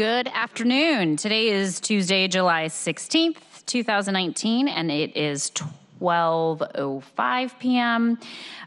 Good afternoon. Today is Tuesday, July 16th, 2019, and it is 12.05 p.m.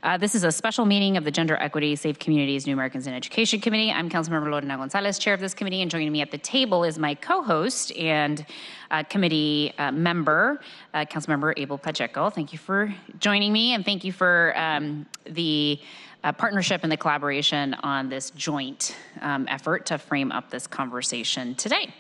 Uh, this is a special meeting of the Gender Equity, Safe Communities, New Americans in Education Committee. I'm Councilmember Lorena Gonzalez, chair of this committee, and joining me at the table is my co-host and uh, committee uh, member, uh, Councilmember Abel Pacheco. Thank you for joining me, and thank you for um, the uh, partnership and the collaboration on this joint um, effort to frame up this conversation today.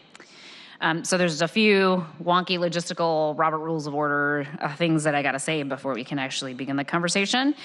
Um, so there's a few wonky logistical Robert Rules of Order uh, things that I got to say before we can actually begin the conversation.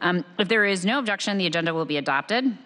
Um, if there is no objection, the agenda will be adopted.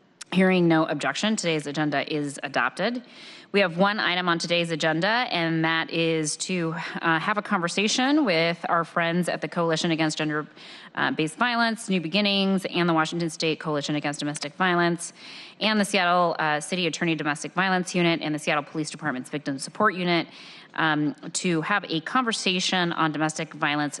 Hearing no objection, today's agenda is adopted. We have one item on today's agenda, and that is to uh, have a conversation with our friends at the Coalition Against Gender uh, Based Violence, New Beginnings, and the Washington State Coalition Against Domestic Violence, and the Seattle uh, City Attorney Domestic Violence Unit, and the Seattle Police Department's Victim Support Unit. Um, to have a conversation on domestic violence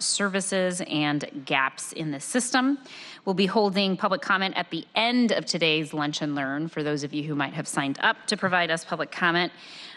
services and gaps in the system. We'll be holding public comment at the end of today's Lunch and Learn for those of you who might have signed up to provide us public comment.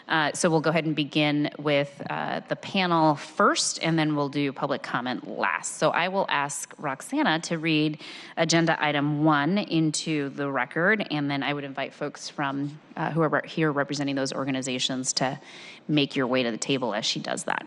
Uh, so we'll go ahead and begin with uh, the panel first, and then we'll do public comment last. So I will ask Roxana to read agenda item one into the record, and then I would invite folks from uh, who are here representing those organizations to make your way to the table as she does that.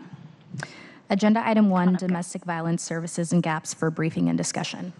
Agenda item one, domestic violence services and gaps for briefing and discussion.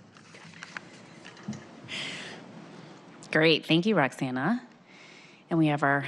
Great, thank you, Roxana. And we have our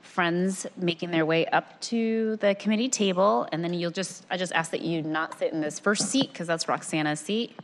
friends making their way up to the committee table, and then you'll just, I just ask that you not sit in this first seat, because that's Roxana's seat,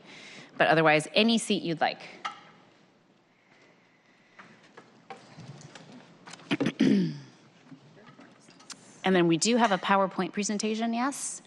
but otherwise, any seat you'd like. and then we do have a PowerPoint presentation, yes?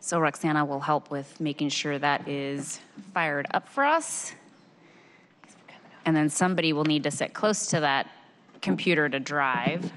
So Roxana will help with making sure that is fired up for us. And then somebody will need to sit close to that computer to drive.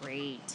Great.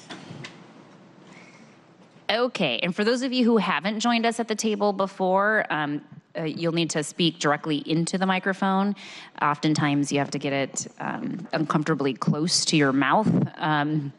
Okay, and for those of you who haven't joined us at the table before, um, uh, you'll need to speak directly into the microphone. Oftentimes, you have to get it um, uncomfortably close to your mouth. Um,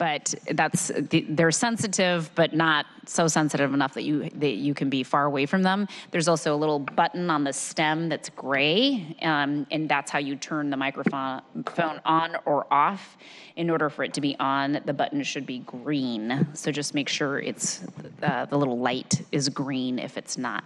but that's they're sensitive, but not so sensitive enough that you that you can be far away from them. There's also a little button on the stem that's gray, um, and that's how you turn the microphone phone on or off. In order for it to be on, the button should be green. So just make sure it's uh, the little light is green if it's not.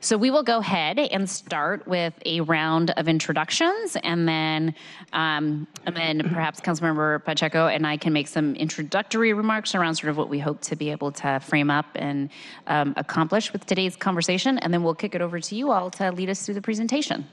So we will go ahead and start with a round of introductions, and then um, and then perhaps Councilmember Pacheco and I can make some introductory remarks around sort of what we hope to be able to frame up and um, accomplish with today's conversation, and then we'll kick it over to you all to lead us through the presentation.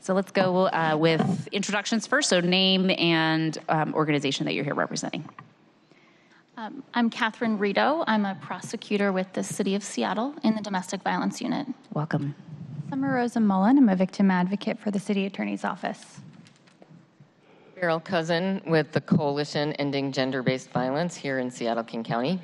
So let's go uh, with introductions first. So name and um, organization that you're here representing. Um, I'm Catherine Rito. I'm a prosecutor with the City of Seattle in the Domestic Violence Unit. Welcome. Summer Rosa Mullen. I'm a victim advocate for the City Attorney's Office. Merril Cousin with the Coalition Ending Gender Based Violence here in Seattle, King County.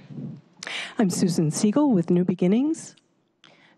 I'm Susan Siegel with New Beginnings.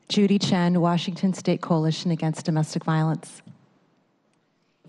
Judy Chen, Washington State Coalition Against Domestic Violence.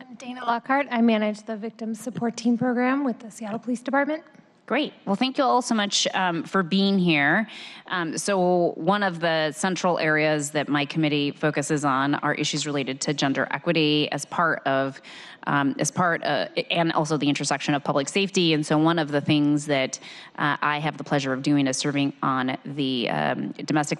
I'm Dana Lockhart. I manage the Victim Support Team Program with the Seattle Police Department. Great. Well, thank you all so much um, for being here. Um, so, one of the central areas that my committee focuses on are issues related to gender equity as part of um, as part uh, and also the intersection of public safety. And so one of the things that uh, I have the pleasure of doing is serving on the um, Domestic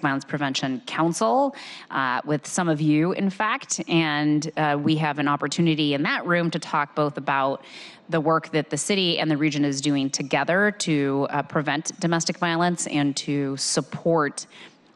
Violence Prevention Council uh, with some of you, in fact. And uh, we have an opportunity in that room to talk both about the work that the city and the region is doing together to uh, prevent domestic violence and to support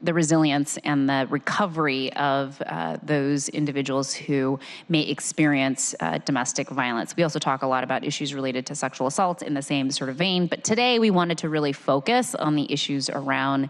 the resilience and the recovery of uh, those individuals who may experience uh, domestic violence. We also talk a lot about issues related to sexual assault in the same sort of vein, but today we wanted to really focus on the issues around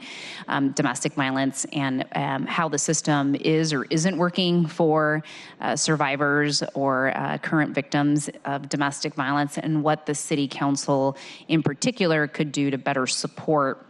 um, domestic violence and um, how the system is or isn't working for uh, survivors or uh, current victims of domestic violence and what the city council in particular could do to better support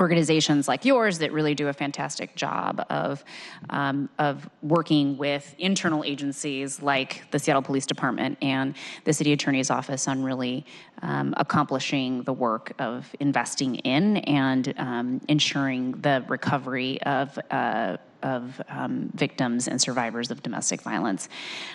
organizations like yours that really do a fantastic job of, um, of working with internal agencies like the Seattle Police Department and the City Attorney's Office on really um, accomplishing the work of investing in and um, ensuring the recovery of uh, of um, victims and survivors of domestic violence.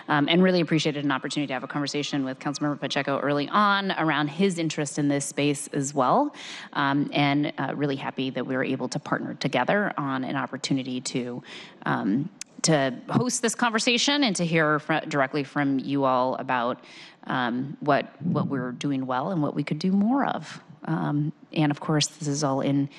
Um, and really appreciated an opportunity to have a conversation with Councilmember Pacheco early on around his interest in this space as well. Um, and uh, really happy that we were able to partner together on an opportunity to. Um, to host this conversation and to hear fr- directly from you all about um, what what we're doing well and what we could do more of. Um, and of course, this is all in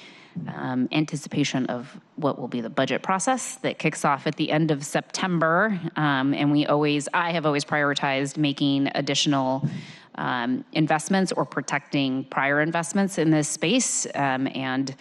um, anticipation of what will be the budget process that kicks off at the end of September. Um, and we always, I have always prioritized making additional um, investments or protecting prior investments in this space um, and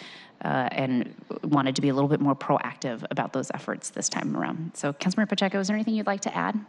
uh, and wanted to be a little bit more proactive about those efforts this time around. So, Councilmember Pacheco, is there anything you'd like to add?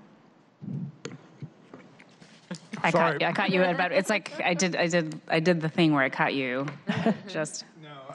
I caught, you. I caught you about it's like I did I did I did the thing where I caught you just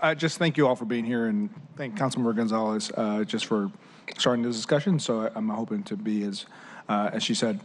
Uh, just thank you all for being here and thank Councilmember Gonzalez uh, just for starting this discussion. So I- I'm hoping to be, as, uh, as she said,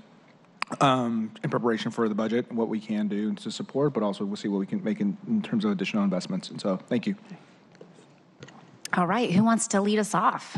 um, in preparation for the budget, what we can do to support, but also we'll see what we can make in, in terms of additional investments. And so thank you. All right, who wants to lead us off?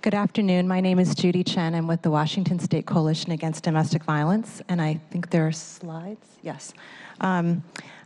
Good afternoon. My name is Judy Chen. I'm with the Washington State Coalition Against Domestic Violence, and I think there are slides. Yes. Um,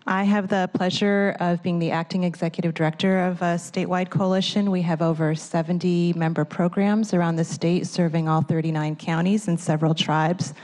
I have the pleasure of being the acting executive director of a statewide coalition. We have over 70 member programs around the state serving all 39 counties and several tribes.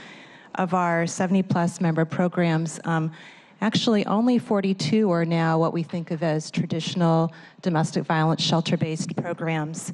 Of our 70 plus member programs, um, actually only 42 are now what we think of as traditional domestic violence shelter based programs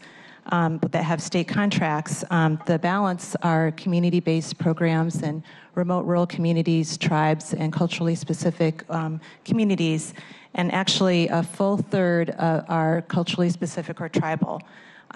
um, that have state contracts. Um, the balance are community based programs in remote rural communities, tribes, and culturally specific um, communities. And actually, a full third uh, are culturally specific or tribal.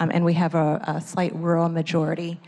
Um, and we have a, a slight rural majority.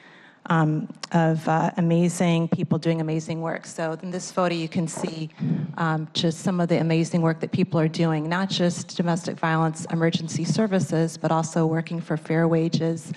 Um, of uh, amazing people doing amazing work. So in this photo, you can see um, just some of the amazing work that people are doing, not just domestic violence emergency services, but also working for fair wages.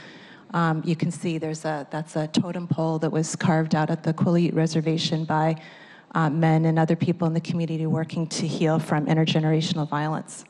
Um, you can see there's a that's a totem pole that was carved out at the Quileute Reservation by uh, men and other people in the community working to heal from intergenerational violence.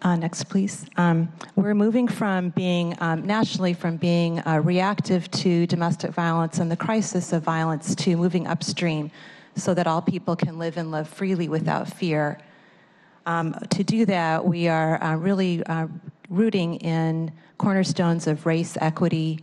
Uh, next, please. Um, we're moving from being um, nationally from being uh, reactive to domestic violence and the crisis of violence to moving upstream so that all people can live and love freely without fear. Um, to do that, we are uh, really uh, rooting in cornerstones of race equity,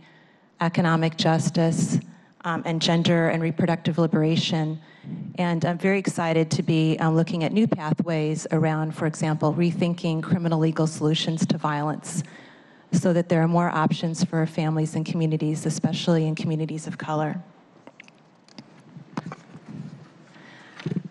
economic justice, um, and gender and reproductive liberation. And I'm very excited to be um, looking at new pathways around, for example, rethinking criminal legal solutions to violence so that there are more options for families and communities, especially in communities of color.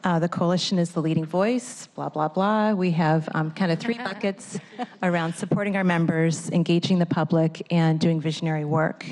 Uh, the coalition is the leading voice, blah, blah, blah. We have um, kind of three buckets around supporting our members, engaging the public, and doing visionary work.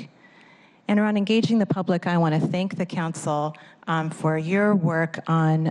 And around engaging the public, I want to thank the council um, for your work on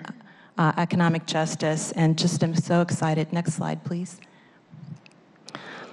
uh, economic justice, and just I'm so excited. Next slide, please.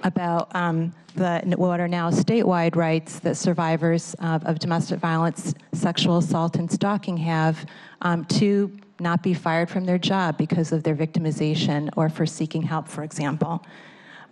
About um, the what are now statewide rights that survivors of, of domestic violence, sexual assault, and stalking have um, to not be fired from their job because of their victimization or for seeking help, for example.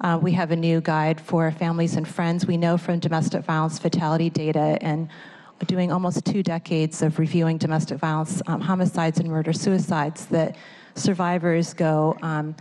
Uh, we have a new guide for families and friends. We know from domestic violence fatality data and doing almost two decades of reviewing domestic violence um, homicides and murder suicides that survivors go um,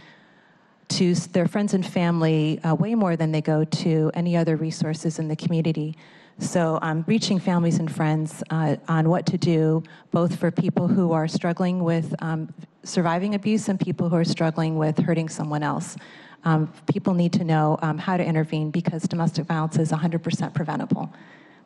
to their friends and family uh, way more than they go to any other resources in the community. So, um, reaching families and friends uh, on what to do, both for people who are struggling with um, surviving abuse and people who are struggling with hurting someone else. Um, people need to know um, how to intervene because domestic violence is 100% preventable.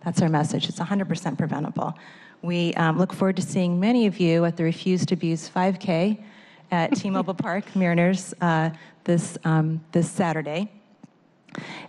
That's our message. It's 100% preventable. We um, look forward to seeing many of you at the Refuse to Abuse 5K at T-Mobile Park Mariners uh, this um, this Saturday.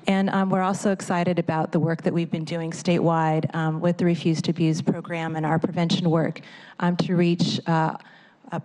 And um, we're also excited about the work that we've been doing statewide um, with the Refuse to Abuse program and our prevention work um, to reach uh, uh,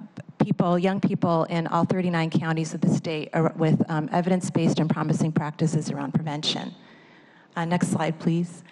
people, young people in all 39 counties of the state with um, evidence-based and promising practices around prevention. Uh, Next slide, please.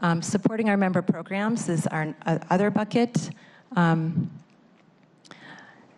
Um, Supporting our member programs is our uh, other bucket. Um,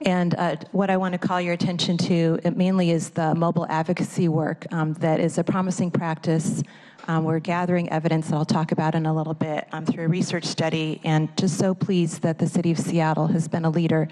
And uh, what I want to call your attention to mainly is the mobile advocacy work um, that is a promising practice. Um, We're gathering evidence that I'll talk about in a little bit um, through a research study, and just so pleased that the City of Seattle has been a leader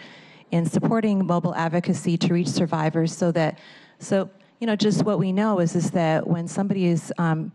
in supporting mobile advocacy to reach survivors so that, so, you know, just what we know is, is that when somebody is um,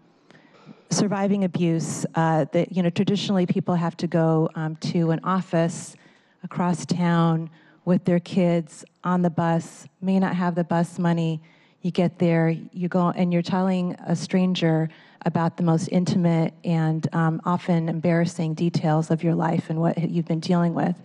surviving abuse, uh, that you know traditionally people have to go um, to an office across town with their kids on the bus. May not have the bus money. You get there, you go, and you're telling a stranger about the most intimate and um, often embarrassing details of your life and what you've been dealing with.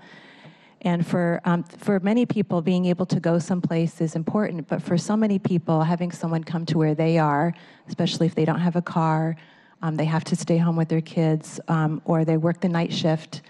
And for, um, for many people, being able to go someplace is important, but for so many people, having someone come to where they are, especially if they don't have a car, um, they have to stay home with their kids, um, or they work the night shift,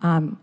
um,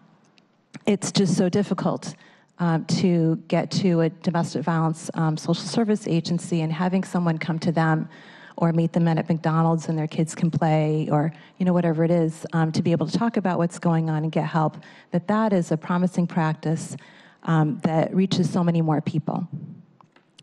it's just so difficult um, to get to a domestic violence um, social service agency and having someone come to them or meet them at McDonald's and their kids can play or you know whatever it is um, to be able to talk about what's going on and get help that that is a promising practice um, that reaches so many more people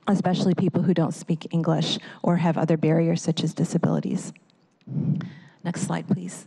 especially people who don't speak english or have other barriers such as disabilities. Next slide please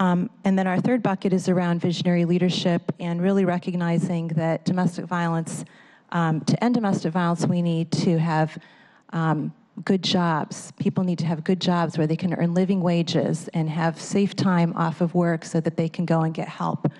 um, and then our third bucket is around visionary leadership and really recognizing that domestic violence, um, to end domestic violence, we need to have um, good jobs. People need to have good jobs where they can earn living wages and have safe time off of work so that they can go and get help.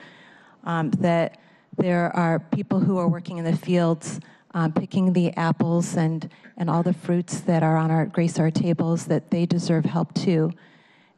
Um, that there are people who are working in the fields um, picking the apples and, and all the fruits that are on our grace our tables that they deserve help too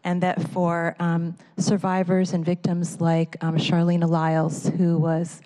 and that for um, survivors and victims like um, Charleena Lyles, who was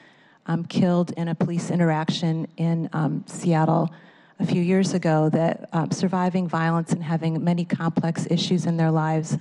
um, killed in a police interaction in um, Seattle a few years ago, that um, surviving violence and having many complex issues in their lives,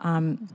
um,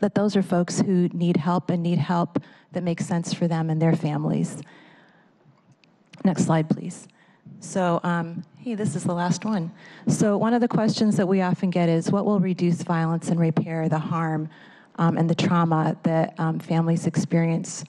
that those are folks who need help and need help that makes sense for them and their families. Next slide, please. So, hey, this is the last one. So, one of the questions that we often get is what will reduce violence and repair the harm um, and the trauma that um, families experience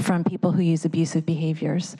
from people who use abusive behaviors?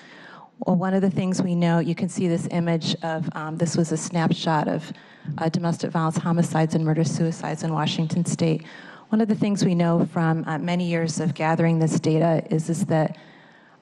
Well, one of the things we know, you can see this image of um, this was a snapshot of uh, domestic violence homicides and murder suicides in Washington state. One of the things we know from uh, many years of gathering this data is, is that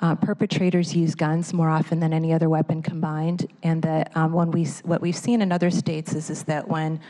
uh, perpetrators use guns more often than any other weapon combined, and that um, when we, what we've seen in other states is, is that when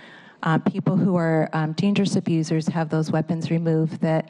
uh, people who are um, dangerous abusers have those weapons removed, that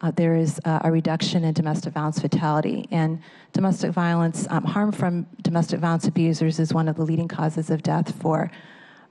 uh, there is uh, a reduction in domestic violence fatality. And domestic violence, um, harm from domestic violence abusers is one of the leading causes of death for,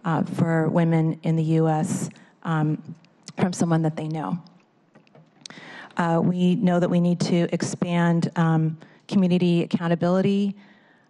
uh, for women in the U.S. Um, from someone that they know. Uh, we know that we need to expand um, community accountability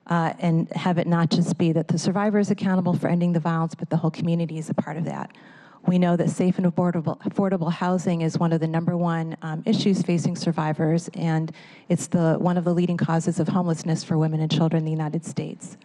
uh, and have it not just be that the survivor is accountable for ending the violence, but the whole community is a part of that. We know that safe and affordable, affordable housing is one of the number one um, issues facing survivors, and it's the, one of the leading causes of homelessness for women and children in the United States.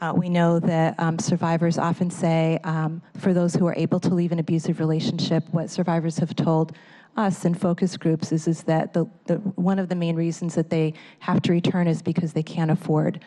Uh, we know that um, survivors often say, um, for those who are able to leave an abusive relationship, what survivors have told us in focus groups is, is that the, the, one of the main reasons that they have to return is because they can't afford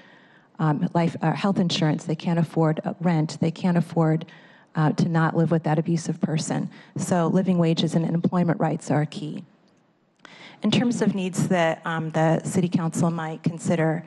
um, life, uh, health insurance, they can't afford uh, rent, they can't afford uh, to not live with that abusive person. So living wages and employment rights are key. In terms of needs that um, the City Council might consider,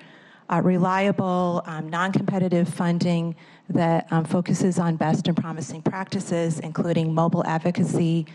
uh, reliable, um, non-competitive funding that um, focuses on best and promising practices, including mobile advocacy,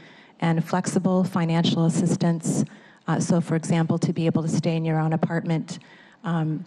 and flexible financial assistance. Uh, so, for example, to be able to stay in your own apartment. Um,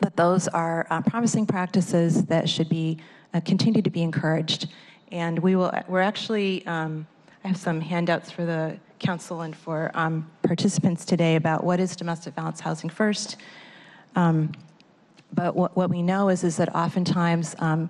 but those are uh, promising practices that should be uh, continue to be encouraged. And we will. We're actually. Um, I have some handouts for the council and for um, participants today about what is domestic violence housing first. Um, but what, what, we know is is that oftentimes um,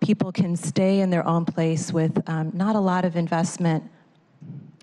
people can stay in their own place with um, not a lot of investment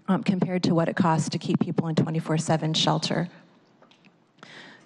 um, compared to what it costs to keep people in 24 7 shelter.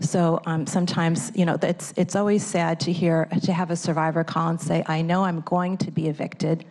So um, sometimes, you know, it's, it's always sad to hear, to have a survivor call and say, I know I'm going to be evicted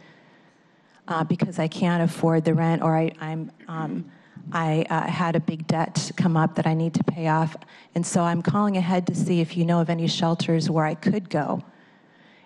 uh, because I can't afford the rent or I, I'm, um, I uh, had a big debt come up that I need to pay off. And so I'm calling ahead to see if you know of any shelters where I could go.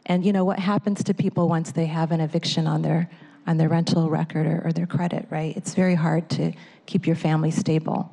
And you know what happens to people once they have an eviction on their on their rental record or, or their credit, right? It's very hard to keep your family stable.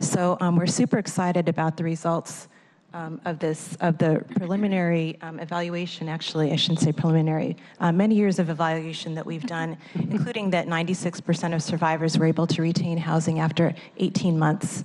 So um, we're super excited about the results um, of this of the preliminary um, evaluation. Actually, I shouldn't say preliminary. Uh, many years of evaluation that we've done, including that 96% of survivors were able to retain housing after 18 months.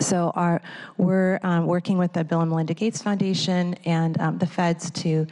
So our, we're um, working with the Bill and Melinda Gates Foundation and um, the feds to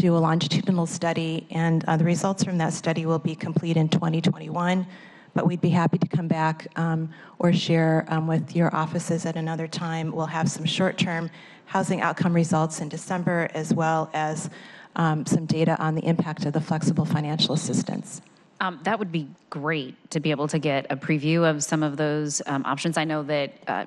do a longitudinal study, and uh, the results from that study will be complete in 2021. But we'd be happy to come back um, or share um, with your offices at another time. We'll have some short-term housing outcome results in December, as well as um, some data on the impact of the flexible financial assistance. Um, that would be great to be able to get a preview of some of those um, options. I know that uh,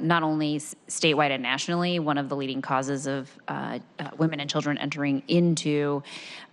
not only statewide and nationally, one of the leading causes of uh, uh, women and children entering into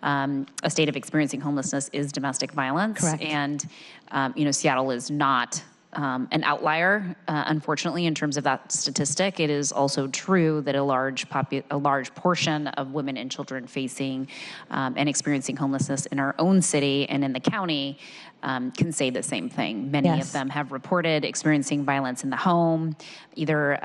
um, a state of experiencing homelessness is domestic violence. Correct. And, um, you know, Seattle is not um, an outlier, uh, unfortunately, in terms of that statistic. It is also true that a large popu- a large portion of women and children facing um, and experiencing homelessness in our own city and in the county um, can say the same thing. Many Yes. of them have reported experiencing violence in the home, either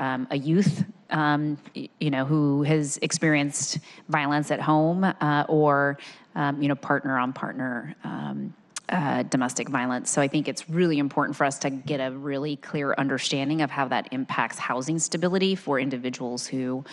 um, a youth. Um, you know, who has experienced violence at home, uh, or um, you know, partner on partner um, uh, domestic violence. So I think it's really important for us to get a really clear understanding of how that impacts housing stability for individuals who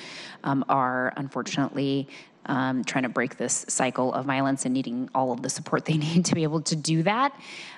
um, are unfortunately um, trying to break this cycle of violence and needing all of the support they need to be able to do that.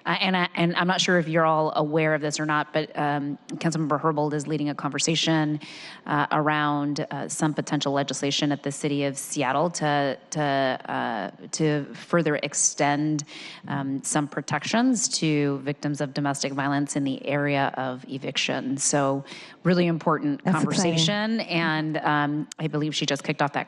Uh, and, I, and I'm not sure if you're all aware of this or not, but um, Councilmember Herbold is leading a conversation uh, around uh, some potential legislation at the city of Seattle to to uh, to further extend um, some protections to victims of domestic violence in the area of eviction. So, really important That's exciting. conversation, and um, I believe she just kicked off that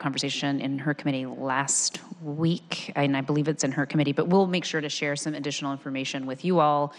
conversation in her committee last week, and I believe it's in her committee. But we'll make sure to share some additional information with you all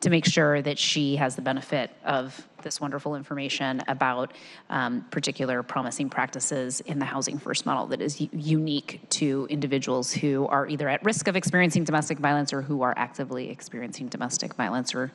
to make sure that she has the benefit of this wonderful information about um, particular promising practices in the housing first model that is u- unique to individuals who are either at risk of experiencing domestic violence or who are actively experiencing domestic violence or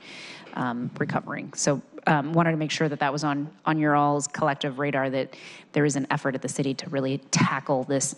um, recovering. So um, wanted to make sure that that was on on your all's collective radar that there is an effort at the city to really tackle this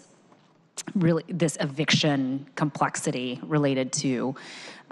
really this eviction complexity related to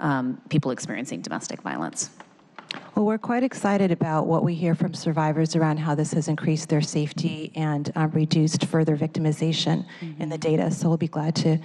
um, people experiencing domestic violence. Well, we're quite excited about what we hear from survivors around how this has increased their safety and um, reduced further victimization in the data. So we'll be glad to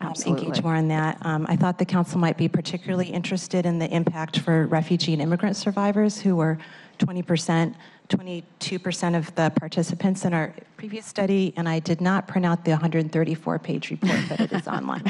um, engage more on that. Um, I thought the council might be particularly interested in the impact for refugee and immigrant survivors, who were 20%, 22% of the participants in our previous study, and I did not print out the 134-page report, but it is online.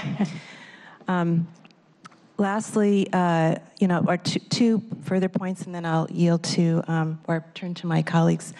Lastly, uh, you know, or two, two further points, and then I'll yield to um, or turn to my colleagues.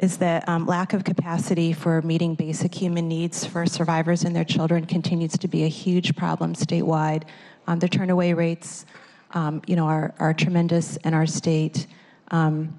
Is that um, lack of capacity for meeting basic human needs for survivors and their children continues to be a huge problem statewide. Um, the turnaway rates, um, you know, are, are tremendous in our state. Um,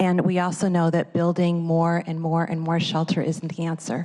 and we also know that building more and more and more shelter isn't the answer.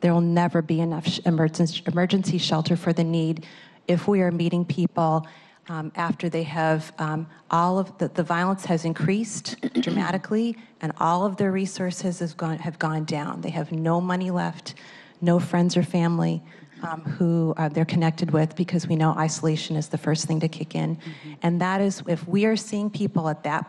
There will never be enough emergency, emergency shelter for the need if we are meeting people um, after they have um, all of the, the violence has increased dramatically and all of their resources has gone, have gone down. They have no money left, no friends or family um, who uh, they're connected with because we know isolation is the first thing to kick in. And that is, if we are seeing people at that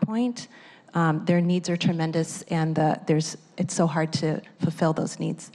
point, um, their needs are tremendous and the, there's, it's so hard to fulfill those needs.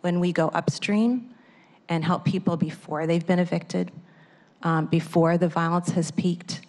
When we go upstream and help people before they've been evicted, um, before the violence has peaked,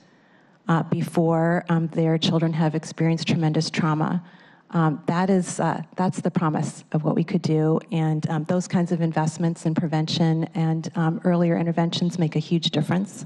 uh, before um, their children have experienced tremendous trauma. Um, that is, uh, that's the promise of what we could do. And um, those kinds of investments in prevention and um, earlier interventions make a huge difference.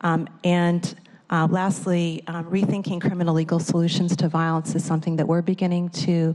Um, and Uh, Lastly, rethinking criminal legal solutions to violence is something that we're beginning to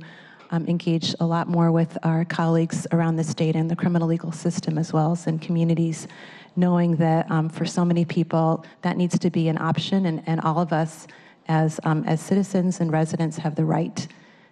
um, engage a lot more with our colleagues around the state and the criminal legal system as well as in communities, knowing that um, for so many people that needs to be an option, and, and all of us as, um, as citizens and residents have the right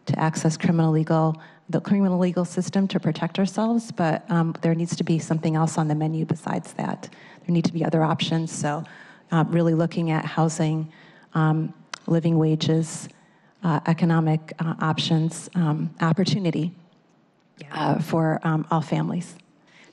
to access criminal legal, the criminal legal system to protect ourselves, but um, there needs to be something else on the menu besides that. There need to be other options. So, uh, really looking at housing, um, living wages, uh, economic uh, options, um, opportunity uh, for um, all families.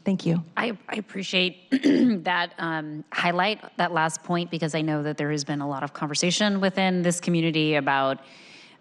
Thank you. I, I appreciate that um, highlight, that last point, because I know that there has been a lot of conversation within this community about,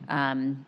um,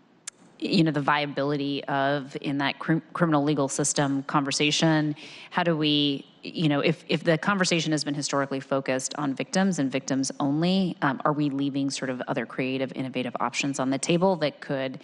you know, the viability of in that cr- criminal legal system conversation. How do we, you know, if if the conversation has been historically focused on victims and victims only, um, are we leaving sort of other creative, innovative options on the table that could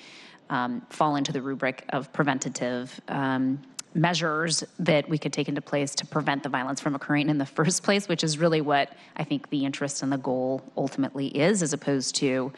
um, fall into the rubric of preventative? Measures that we could take into place to prevent the violence from occurring in the first place, which is really what I think the interest and the goal ultimately is, as opposed to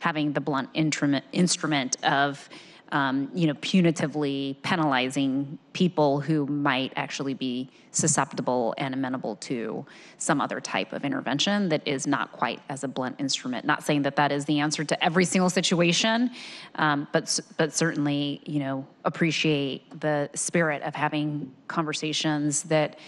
having the blunt instrument of um, you know, punitively penalizing people who might actually be susceptible and amenable to some other type of intervention that is not quite as a blunt instrument. Not saying that that is the answer to every single situation, um, but but certainly, you know, appreciate the spirit of having conversations that.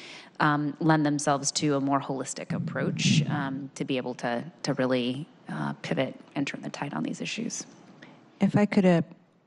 Um, lend themselves to a more holistic approach um, to be able to to really uh, pivot and turn the tide on these issues. If I could uh,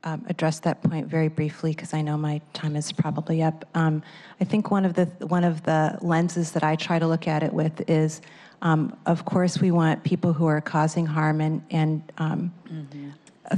um, address that point very briefly, because I know my time is probably up. Um, I think one of the one of the lenses that I try to look at it with is, um, of course, we want people who are causing harm and and um,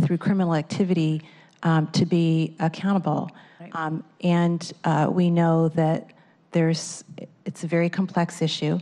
through criminal activity um, to be accountable. Um, and uh, we know that there's it's a very complex issue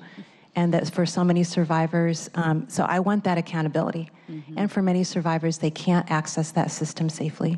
and that for so many survivors um, so i want that accountability and for many survivors they can't access that system safely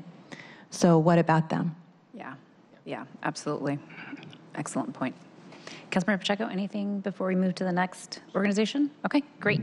so what about them Yeah, yeah, absolutely. Excellent point. Councilmember Pacheco, anything before we move to the next organization? Okay, great.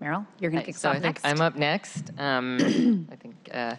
Merril, you're going to kick us So off I think next. I'm up next. Um, I think, uh,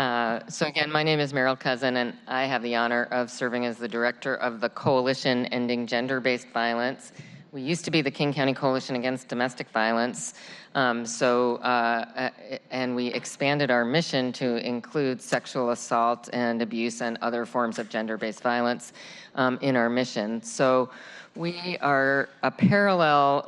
uh, so again, my name is Merril Cousin, and I have the honor of serving as the director of the Coalition Ending Gender-Based Violence. We used to be the King County Coalition Against Domestic Violence. Um, so, uh, uh, and we expanded our mission to include sexual assault and abuse and other forms of gender-based violence um, in our mission. So, we are a parallel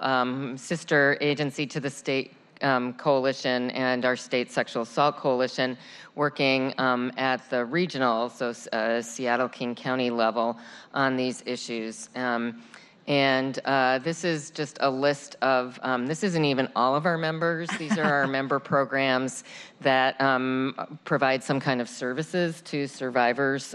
um, sister agency to the state um, coalition and our state sexual assault coalition, working um, at the regional, so uh, Seattle King County level, on these issues. Um, and uh, this is just a list of, um, this isn't even all of our members. These are our member programs that um, provide some kind of services to survivors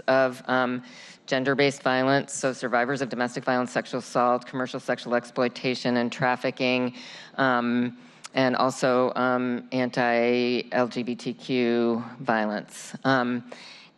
of um, gender based violence. So, survivors of domestic violence, sexual assault, commercial sexual exploitation, and trafficking. Um, and also um, anti LGBTQ violence. Um,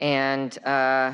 and uh,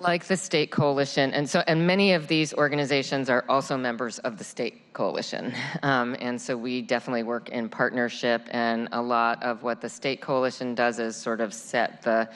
like the state coalition and so and many of these organizations are also members of the state coalition. Um, and so we definitely work in partnership and a lot of what the state coalition does is sort of set the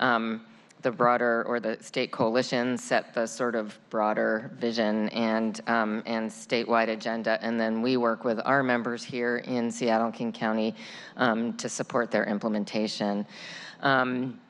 um, the broader or the state coalition set the sort of broader vision and um, and statewide agenda and then we work with our members here in Seattle King County um, to support their implementation. Um,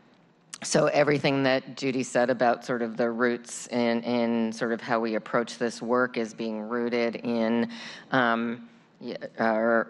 so everything that Judy said about sort of the roots in, in sort of how we approach this work is being rooted in um,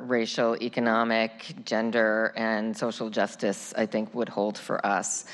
racial, economic, gender, and social justice, I think would hold for us.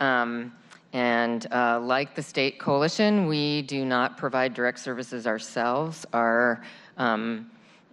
Um, and uh, like the state coalition, we do not provide direct services ourselves. Our, um,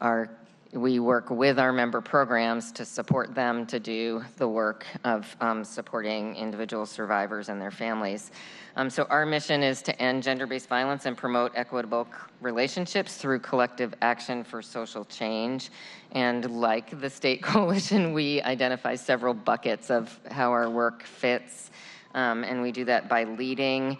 our we work with our member programs to support them to do the work of um, supporting individual survivors and their families. Um, so, our mission is to end gender based violence and promote equitable relationships through collective action for social change. And, like the state coalition, we identify several buckets of how our work fits. Um, and we do that by leading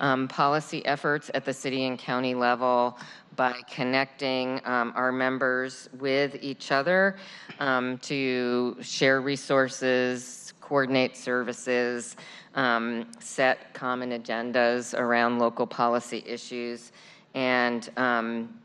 um, policy efforts at the city and county level, by connecting um, our members with each other um, to share resources, coordinate services, um, set common agendas around local policy issues, and um,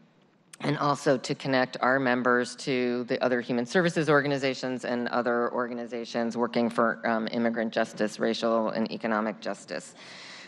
and also to connect our members to the other human services organizations and other organizations working for um, immigrant justice, racial and economic justice.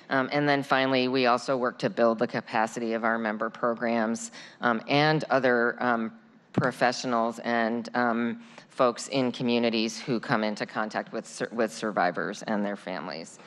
Um, and then finally, we also work to build the capacity of our member programs um, and other um, professionals and um, folks in communities who come into contact with, with survivors and their families.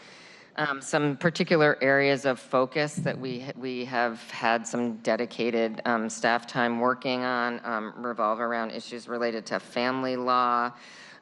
Um, some particular areas of focus that we we have had some dedicated um, staff time working on um, revolve around issues related to family law,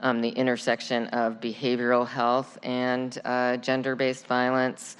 um, the intersection of behavioral health and uh, gender-based violence.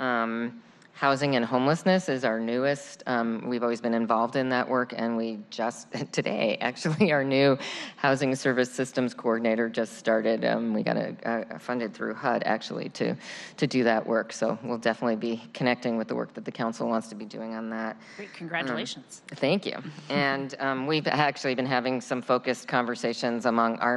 Um, Housing and homelessness is our newest. Um, we've always been involved in that work, and we just today, actually, our new housing service systems coordinator just started. Um, we got a, a funded through HUD actually to to do that work. So we'll definitely be connecting with the work that the council wants to be doing on that. Great, congratulations. Thank you. And um, we've actually been having some focused conversations among our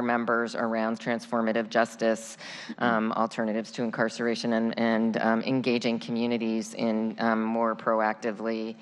members around transformative justice, um, alternatives to incarceration, and, and um, engaging communities in um, more proactively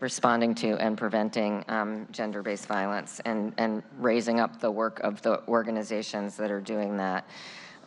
responding to and preventing um, gender-based violence and, and raising up the work of the organizations that are doing that.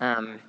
Um,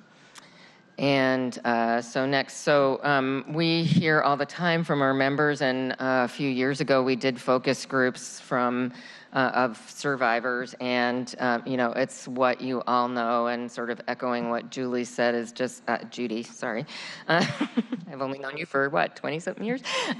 and uh, so next, so um, we hear all the time from our members, and uh, a few years ago we did focus groups from uh, of survivors, and um, you know it's what you all know, and sort of echoing what Julie said is just uh, Judy. Sorry, uh, I've only known you for what twenty something years.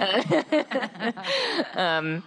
um,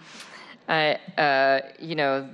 I, uh, you know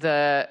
the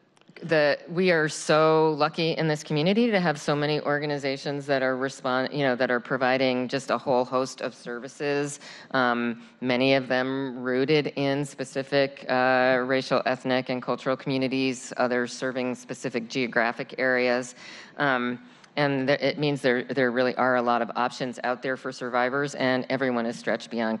the we are so lucky in this community to have so many organizations that are respond you know that are providing just a whole host of services um, many of them rooted in specific uh, racial ethnic and cultural communities others serving specific geographic areas um, and th- it means there, there really are a lot of options out there for survivors, and everyone is stretched beyond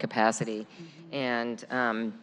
capacity. And um,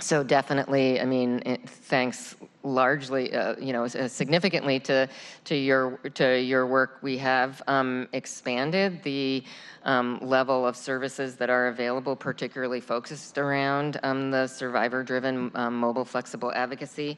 so definitely, I mean, it, thanks largely, uh, you know, significantly to to your to your work, we have um, expanded the um, level of services that are available, particularly focused around um, the survivor-driven um, mobile flexible advocacy,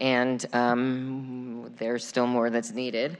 and um, there's still more that's needed.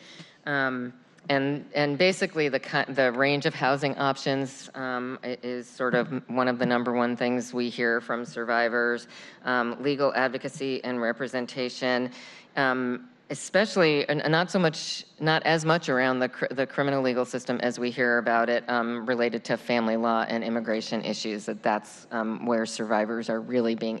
Um, and, and basically, the, the range of housing options um, is sort of one of the number one things we hear from survivors. Um, legal advocacy and representation, um, especially, not so much, not as much around the, cr- the criminal legal system as we hear about it um, related to family law and immigration issues, that that's um, where survivors are really being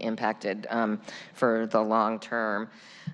impacted um, for the long term.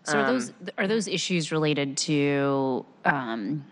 So are those, are those issues related to um,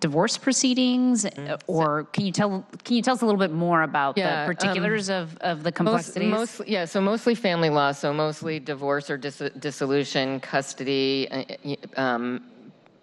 divorce proceedings? Or can you tell, can you tell us a little bit more about the Yeah, um, particulars of, of the Most, complexities? yeah, so mostly family law, so mostly divorce or dis- dissolution, custody, uh, um,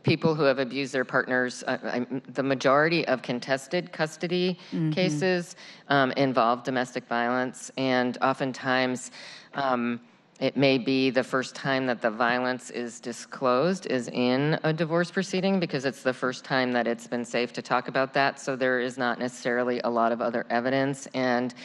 people who have abused their partners. Uh, I'm- the majority of contested custody cases um, involve domestic violence, and oftentimes um, it may be the first time that the violence is disclosed is in a divorce proceeding because it's the first time that it's been safe to talk about that. So there is not necessarily a lot of other evidence, and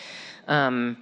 um,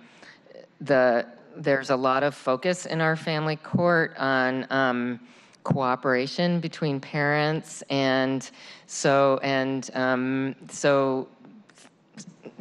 the there's a lot of focus in our family court on um, cooperation between parents, and so and um, so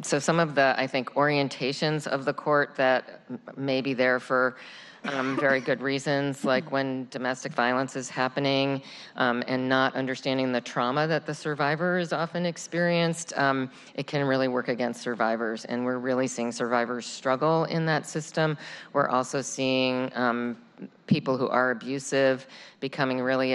so some of the, I think, orientations of the court that may be there for um, very good reasons, like when domestic violence is happening um, and not understanding the trauma that the survivor is often experienced, um, it can really work against survivors. And we're really seeing survivors struggle in that system. We're also seeing um, people who are abusive becoming really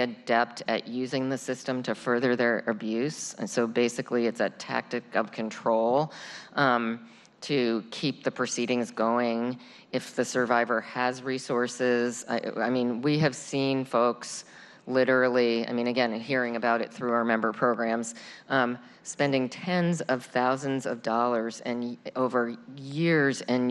adept at using the system to further their abuse. And so basically, it's a tactic of control um, to keep the proceedings going. If the survivor has resources, I, I mean, we have seen folks literally, I mean, again, hearing about it through our member programs, um, spending tens of thousands of dollars and over years and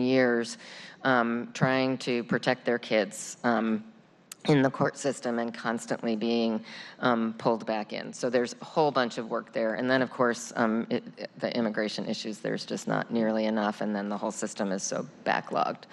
years um, trying to protect their kids. Um, in the court system and constantly being um, pulled back in. So there's a whole bunch of work there. And then, of course, um, it, the immigration issues, there's just not nearly enough, and then the whole system is so backlogged.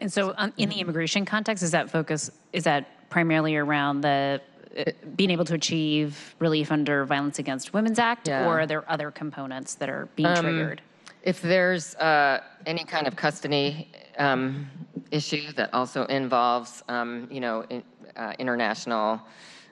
And so, um, in the immigration context, is that focus is that primarily around the uh, being able to achieve relief under Violence Against Women's Act, Yeah. or are there other components that are being triggered? If there's uh, any kind of custody um, issue that also involves, um, you know, in, uh, international,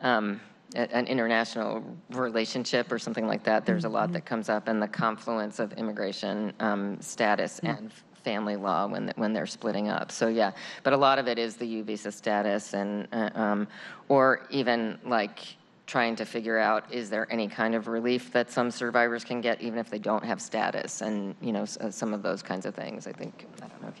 um, an international relationship or something like that, there's a lot that comes up, and the confluence of immigration um, status and family law when when they're splitting up. So yeah, but a lot of it is the U visa status, and uh, um, or even like trying to figure out is there any kind of relief that some survivors can get even if they don't have status and you know uh, some of those kinds of things i think i don't know if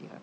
you have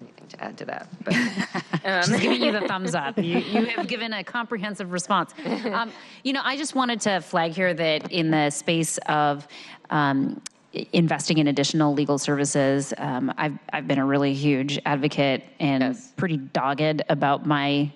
anything to add to that but She's giving you the thumbs up. You, you have given a comprehensive response. Um, you know, I just wanted to flag here that in the space of um, investing in additional legal services, um, I've, I've been a really huge advocate and Yes. pretty dogged about my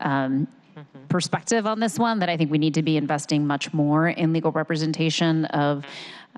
um, perspective on this one that I think we need to be investing much more in legal representation of,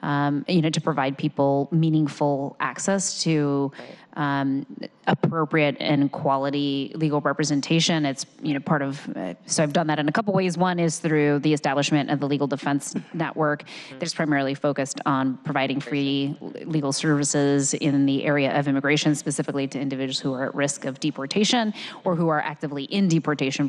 um, you know, to provide people meaningful access to um, appropriate and quality legal representation. It's, you know, part of, uh, so I've done that in a couple ways. One is through the establishment of the Legal Defense Network that's primarily focused on providing free legal services in the area of immigration, specifically to individuals who are at risk of deportation or who are actively in deportation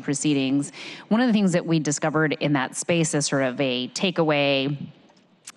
proceedings. One of the things that we discovered in that space is sort of a takeaway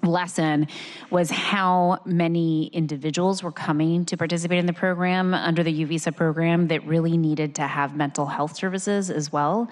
lesson was how many individuals were coming to participate in the program under the U Visa program that really needed to have mental health services as well.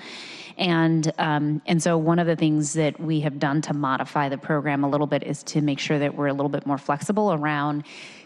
And um, and so one of the things that we have done to modify the program a little bit is to make sure that we're a little bit more flexible around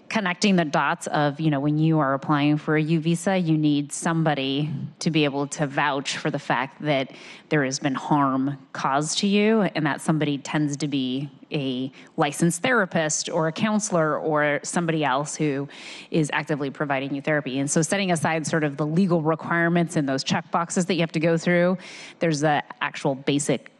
connecting the dots of you know when you are applying for a U visa you need somebody to be able to vouch for the fact that there has been harm caused to you and that somebody tends to be a licensed therapist or a counselor or somebody else who is actively providing you therapy. And so setting aside sort of the legal requirements and those check boxes that you have to go through there's the actual basic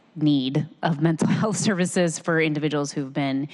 need of mental health services for individuals who've been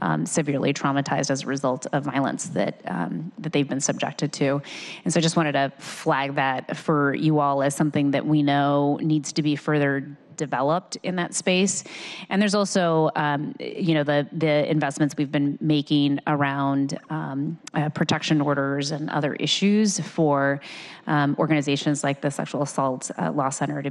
um, severely traumatized as a result of violence that um, that they've been subjected to. And so I just wanted to flag that for you all as something that we know needs to be further developed in that space. And there's also, um, you know, the the investments we've been making around um, uh, protection orders and other issues for um, organizations like the Sexual Assault uh, Law Center to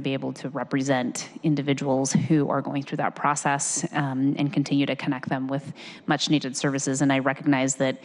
be able to represent individuals who are going through that process um, and continue to connect them with much needed services. And I recognize that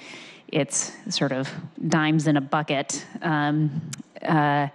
it's sort of dimes in a bucket. Um, uh,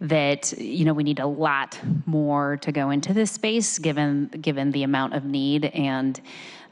that you know we need a lot more to go into this space given given the amount of need and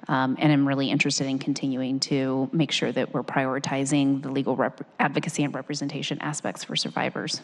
um, and I'm really interested in continuing to make sure that we're prioritizing the legal rep- advocacy and representation aspects for survivors.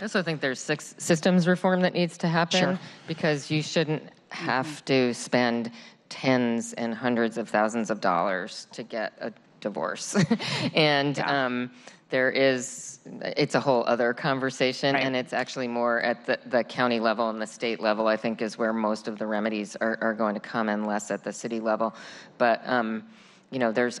I also think there's six systems reform that needs to happen Sure. because you shouldn't have to spend tens and hundreds of thousands of dollars to get a divorce. and um, there is, it's a whole other conversation, Right. and it's actually more at the, the county level and the state level, I think, is where most of the remedies are, are going to come and less at the city level. But, um, you know, there's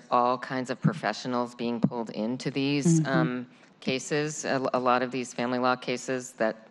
all kinds of professionals being pulled into these um, cases, a, a lot of these family law cases that,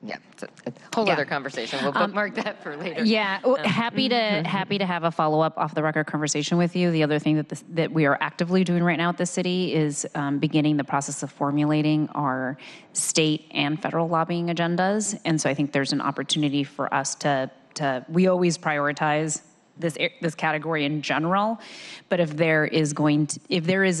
yeah, it's a, a whole Yeah. other conversation. We'll um, bookmark that for later. Yeah, well, um, happy to mm-hmm. happy to have a follow up off the record conversation with you. The other thing that this, that we are actively doing right now at the city is um, beginning the process of formulating our state and federal lobbying agendas, and so I think there's an opportunity for us to to we always prioritize this this category in general, but if there is going to if there is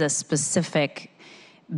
a specific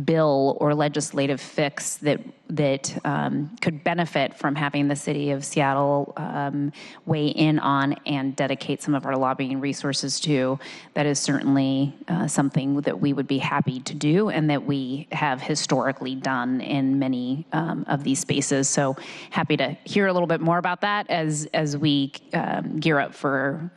bill or legislative fix that that um, could benefit from having the city of Seattle um, weigh in on and dedicate some of our lobbying resources to, that is certainly uh, something that we would be happy to do and that we have historically done in many um, of these spaces. So happy to hear a little bit more about that as as we um, gear up for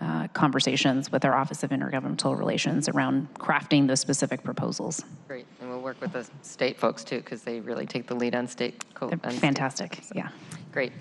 uh, conversations with our Office of Intergovernmental Relations around crafting those specific proposals. Great, and we'll work with the state folks too, because they really take the lead on state. co- They're on state- fantastic, yeah. Great.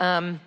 Um,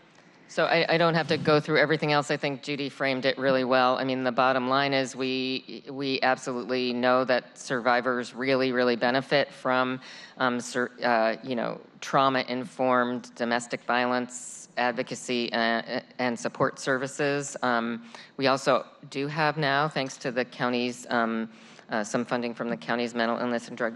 So I, I don't have to go through everything else. I think Judy framed it really well. I mean, the bottom line is we, we absolutely know that survivors really, really benefit from, um, sur- uh, you know, trauma-informed domestic violence advocacy and, and support services. Um, We also do have now, thanks to the county's um, uh, some funding from the county's mental illness and drug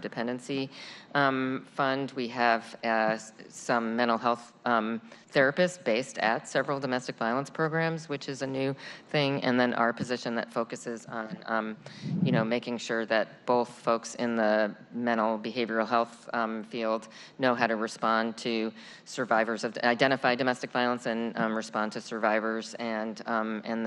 dependency um, fund. We have uh, some mental health um, therapists based at several domestic violence programs, which is a new thing. And then our position that focuses on, um, you know, making sure that both folks in the mental behavioral health um, field know how to respond to survivors of identify domestic violence and um, respond to survivors, and um, and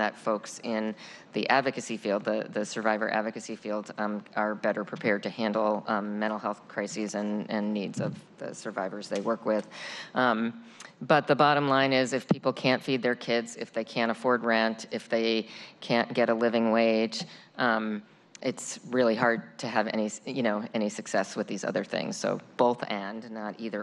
that folks in the advocacy field, the, the survivor advocacy field, are better prepared to handle mental health crises and, and needs of the survivors they work with. Um, but the bottom line is if people can't feed their kids, if they can't afford rent, if they can't get a living wage, um, it's really hard to have any, you know, any success with these other things. So both and, not either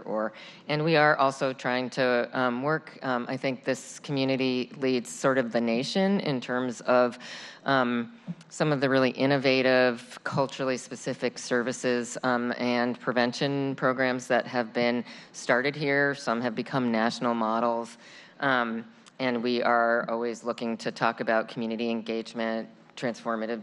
or. And we are also trying to um, work. Um, I think this community leads sort of the nation in terms of um, some of the really innovative, culturally specific services um, and prevention programs that have been started here. Some have become national models. Um, and we are always looking to talk about community engagement, transformative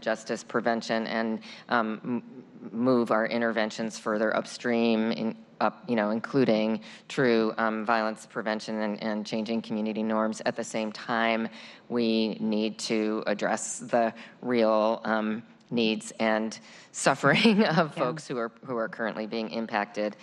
justice prevention, and um, m- move our interventions further upstream, in, up, you know, including true um, violence prevention and, and changing community norms. At the same time, we need to address the real um, needs and suffering of folks who are who are currently being impacted.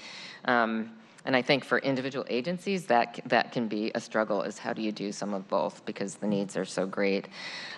Um, and I think for individual agencies, that, that can be a struggle, is how do you do some of both, because the needs are so great.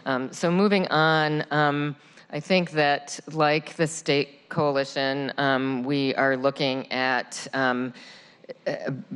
Um, So moving on, um, I think that like the state coalition, um, we are looking at um,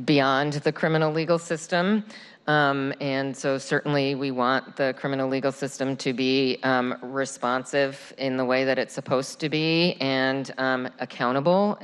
beyond the criminal legal system. Um, and so certainly we want the criminal legal system to be um, responsive in the way that it's supposed to be and um, accountable.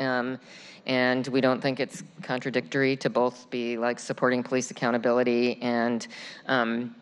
And we don't think it's contradictory to both be like supporting police accountability and um,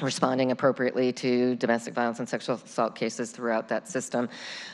responding appropriately to domestic violence and sexual assault cases throughout that system.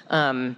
Um,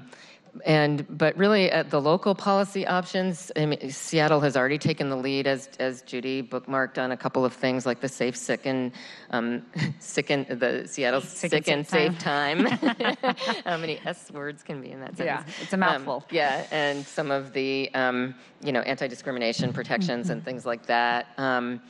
and but really, at the local policy options, I mean, Seattle has already taken the lead, as as Judy bookmarked on a couple of things like the safe, sick, and um, sick and the Seattle Sick sick, and safe safe time. How many S words can be in that sentence? Yeah, it's a Um, mouthful. yeah, and some of the um, you know anti-discrimination protections and things like that. Um,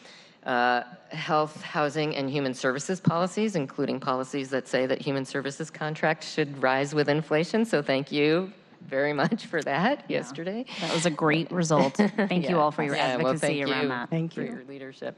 uh, health, housing, and human services policies, including policies that say that human services contracts should rise with inflation. So thank you very much for that yesterday. That was a great result. Thank you all for your Yeah, well, advocacy thank around you that. Thank you for your leadership.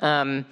Um,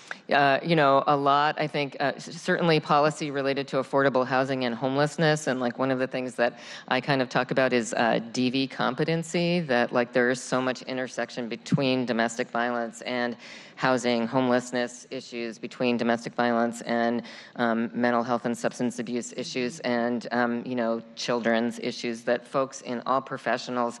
uh, you know, a lot, I think, uh, certainly policy related to affordable housing and homelessness. And like one of the things that I kind of talk about is uh, DV competency, that like there is so much intersection between domestic violence and housing, homelessness issues, between domestic violence and um, mental health and substance abuse issues, and um, you know, children's issues. That folks in all professionals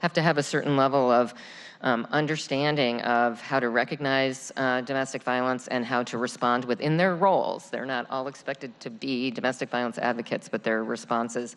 have to have a certain level of um, understanding of how to recognize uh, domestic violence and how to respond within their roles. They're not all expected to be domestic violence advocates, but their responses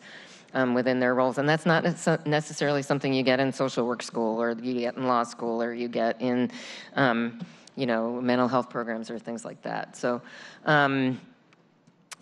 um, within their roles. And that's not necessarily something you get in social work school or you get in law school or you get in, um, you know, mental health programs or things like that. So, um,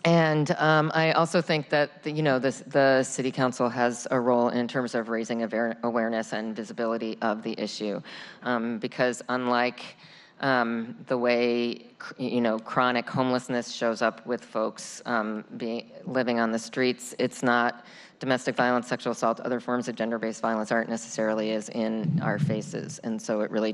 and um, I also think that the, you know this, the city council has a role in terms of raising aware- awareness and visibility of the issue, um, because unlike um, the way, you know, chronic homelessness shows up with folks um, being, living on the streets. It's not domestic violence, sexual assault, other forms of gender-based violence aren't necessarily as in our faces. And so it really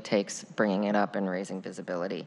takes bringing it up and raising visibility.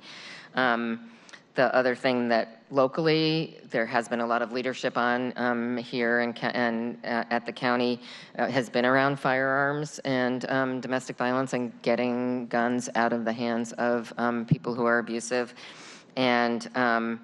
Um, the other thing that locally, there has been a lot of leadership on um, here and, and uh, at the county uh, has been around firearms and um, domestic violence and getting guns out of the hands of um, people who are abusive. And um,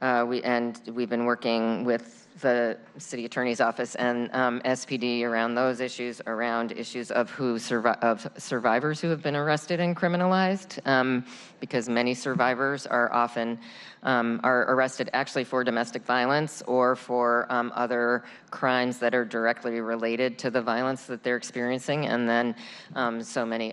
uh, we, and we've been working with the city attorney's office and um, SPD around those issues, around issues of who survi- of survivors who have been arrested and criminalized, um, because many survivors are often um, are arrested actually for domestic violence or for um, other crimes that are directly related to the violence that they're experiencing, and then um, so many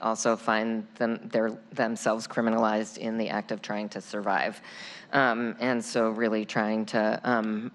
also find them their, themselves criminalized in the act of trying to survive. Um, and so, really trying to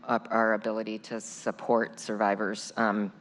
up our ability to support survivors um,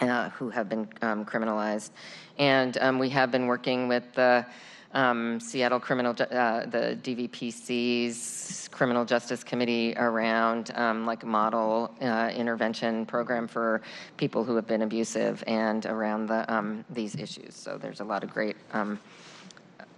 uh, who have been um, criminalized. And um, we have been working with the um, Seattle Criminal, uh, the DVPC's Criminal Justice Committee around um, like a model uh, intervention program for people who have been abusive and around the, these issues. So there's a lot of great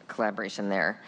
collaboration there.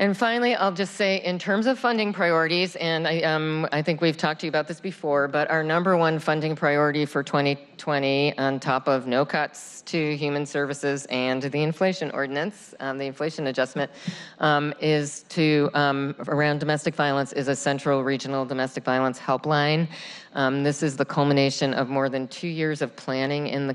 And finally, I'll just say, in terms of funding priorities, and I, um, I think we've talked to you about this before, but our number one funding priority for 2020, on top of no cuts to human services and the inflation ordinance, um, the inflation adjustment, um, is to um, around domestic violence is a central regional domestic violence helpline. Um, this is the culmination of more than two years of planning in the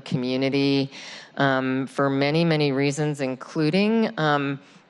community um, for many, many reasons, including.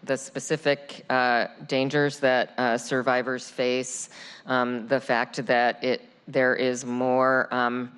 The specific uh, dangers that uh, survivors face, um, the fact that it there is more um,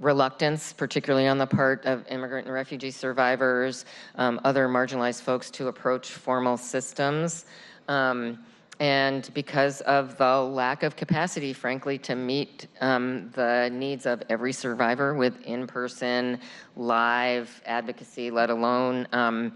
reluctance, particularly on the part of immigrant and refugee survivors, um, other marginalized folks, to approach formal systems. Um, and because of the lack of capacity, frankly, to meet um, the needs of every survivor with in person, live advocacy, let alone um,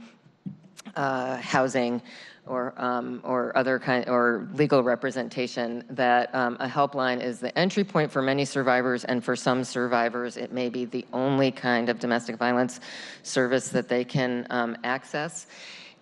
uh, housing or um, or other kind or legal representation that um, a helpline is the entry point for many survivors and for some survivors it may be the only kind of domestic violence service that they can um, access.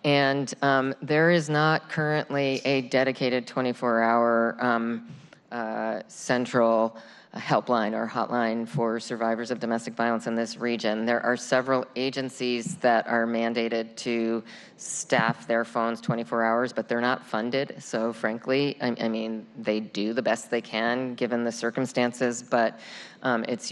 And um, there is not currently a dedicated 24-hour um, uh, central helpline or hotline for survivors of domestic violence in this region. There are several agencies that are mandated to staff their phones 24 hours, but they're not funded. So, frankly, I, I mean, they do the best they can given the circumstances, but um, it's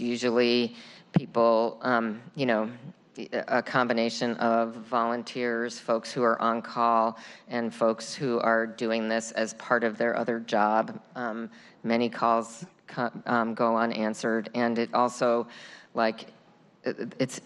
usually people, um, you know, a combination of volunteers, folks who are on call, and folks who are doing this as part of their other job. Um, many calls um, go unanswered, and it also, like, it- it's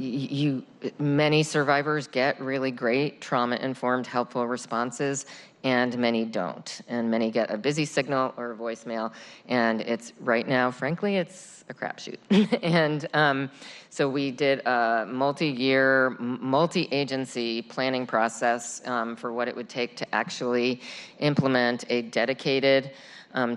you many survivors get really great trauma informed helpful responses and many don't and many get a busy signal or a voicemail and it's right now frankly it's a crapshoot and um, so we did a multi-year multi-agency planning process um, for what it would take to actually implement a dedicated um,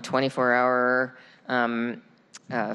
24-hour um, uh,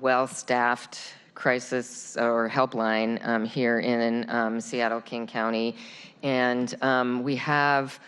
well-staffed crisis or helpline um, here in um, Seattle, King County. And we have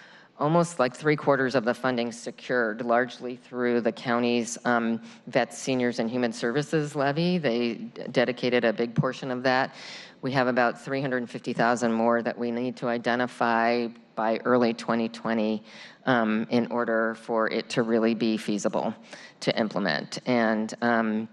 almost like three quarters of the funding secured, largely through the county's um, Vets, Seniors, and Human Services levy. They dedicated a big portion of that. We have about 350,000 more that we need to identify by early 2020 um, in order for it to really be feasible to implement. And um,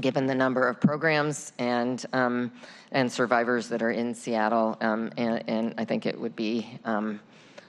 given the number of programs and um, and survivors that are in Seattle, um, and, and I think it would be um,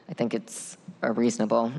I think it's a reasonable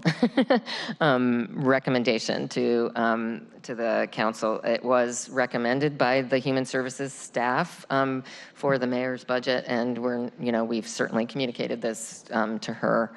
um, recommendation to, um, to the council. It was recommended by the Human Services staff um, for the mayor's budget, and we're, you know, we've certainly communicated this um, to her.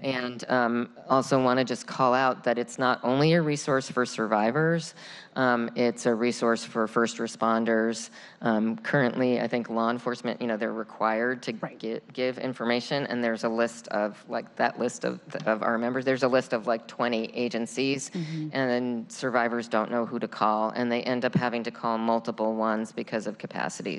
And um, also want to just call out that it's not only a resource for survivors, um, it's a resource for first responders. Um, currently, I think law enforcement, you know, they're required to gi- give information, and there's a list of, like, that list of, of our members, there's a list of like 20 agencies, and then survivors don't know who to call, and they end up having to call multiple ones because of capacity.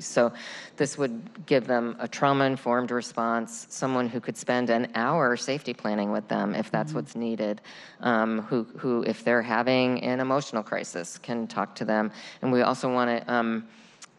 So this would give them a trauma-informed response, someone who could spend an hour safety planning with them if that's what's needed, um, who, who, if they're having an emotional crisis, can talk to them. And we also want to um,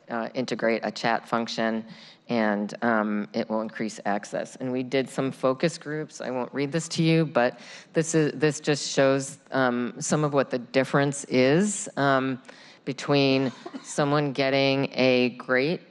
uh, integrate a chat function and um, it will increase access. And we did some focus groups. I won't read this to you, but this is this just shows um, some of what the difference is um, between someone getting a great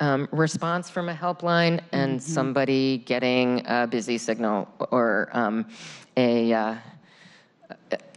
um, response from a helpline and somebody getting a busy signal or um, a uh,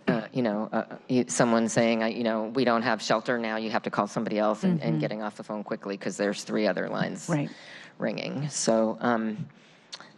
uh, you know, uh, someone saying, you know, we don't have shelter now, you have to call somebody else, and, and getting off the phone quickly because there's three other lines Right. ringing. So um,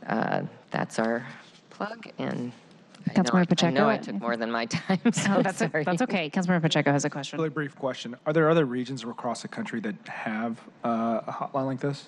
uh, that's our plug, and I know Councilmember I- I know Pacheco, I took more than my time, so Oh, that's, sorry. that's okay. Councilmember Pacheco has a question. Really brief question. Are there other regions across the country that have uh, a hotline like this,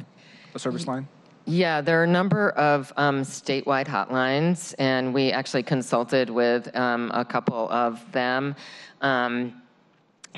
a service line? Yeah, there are a number of um, statewide hotlines, and we actually consulted with um, a couple of them. Um,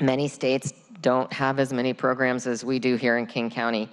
many states don't have as many programs as we do here in King County.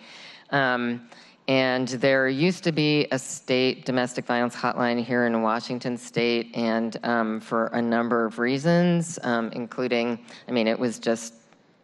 Um, and there used to be a state domestic violence hotline here in Washington state, and um, for a number of reasons, um, including, I mean, it was just,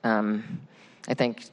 I think,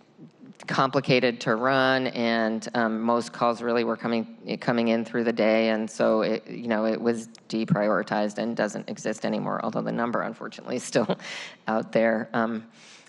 complicated to run, and um, most calls really were coming coming in through the day, and so it, you know it was deprioritized and doesn't exist anymore. Although the number, unfortunately, is still out there um,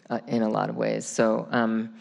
uh, in a lot of ways. So. Um,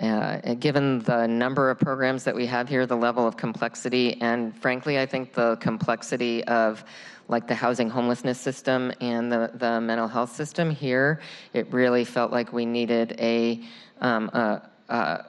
uh, given the number of programs that we have here, the level of complexity, and frankly, I think the complexity of like the housing homelessness system and the, the mental health system here, it really felt like we needed a, um, a, a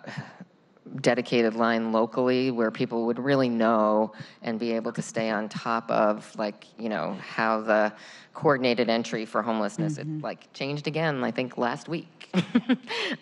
dedicated line locally where people would really know and be able to stay on top of like you know how the coordinated entry for homelessness it like changed again i think last week.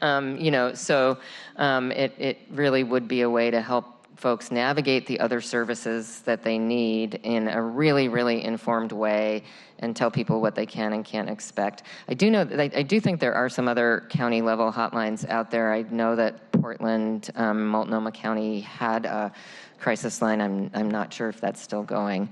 Um, you know so um, it, it really would be a way to help folks navigate the other services that they need in a really, really informed way and tell people what they can and can't expect. I do know that I, I do think there are some other county level hotlines out there. I know that Portland, um, Multnomah County had a crisis line. I'm, I'm not sure if that's still going.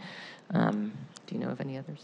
Um, do you know of any others?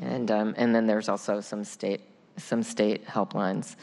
And, um, and then there's also some state, some state helplines.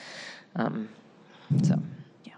Um, so. Yeah.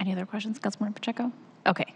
Any other questions, Councilmember Pacheco? Okay.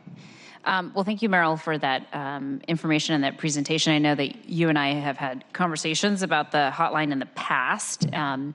Um, Well, thank you, Merril, for that um, information and that presentation. I know that you and I have had conversations about the hotline in the past. um,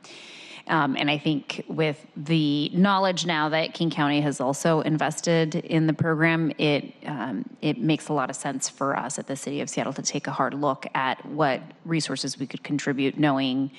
um, And I think with the knowledge now that King County has also invested in the program, it, um, it makes a lot of sense for us at the City of Seattle to take a hard look at what resources we could contribute, knowing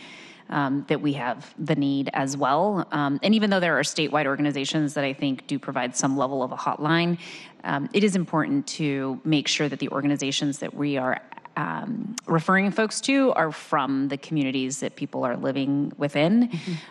um, that we have the need as well. Um, and even though there are statewide organizations that I think do provide some level of a hotline, um, it is important to make sure that the organizations that we are um, referring folks to are from the communities that people are living within,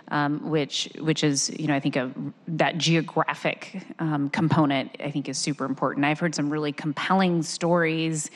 um, which which is you know I think a, that geographic um, component I think is super important. I've heard some really compelling stories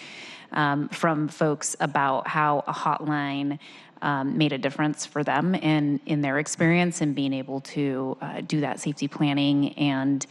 um, from folks about how a hotline um, made a difference for them in in their experience and being able to uh, do that safety planning and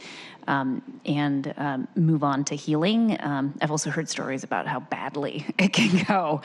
um, and um, move on to healing. Um, I've also heard stories about how badly it can go,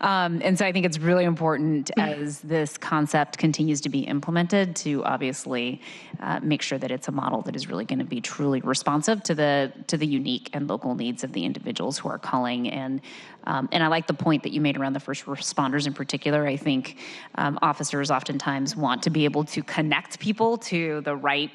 um, and so I think it's really important as this concept continues to be implemented to obviously uh, make sure that it's a model that is really going to be truly responsive to the to the unique and local needs of the individuals who are calling and um, and I like the point that you made around the first responders in particular. I think um, officers oftentimes want to be able to connect people to the right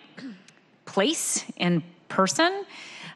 place and person.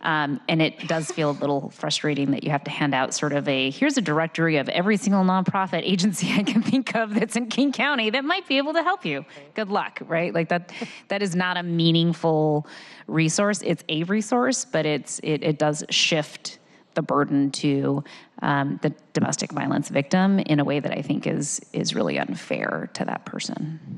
Um, and it does feel a little frustrating that you have to hand out sort of a here's a directory of every single nonprofit agency I can think of that's in King County that might be able to help you. Good luck, right? Like that that is not a meaningful resource. It's a resource, but it's it, it does shift the burden to um, the domestic violence victim in a way that I think is is really unfair to that person.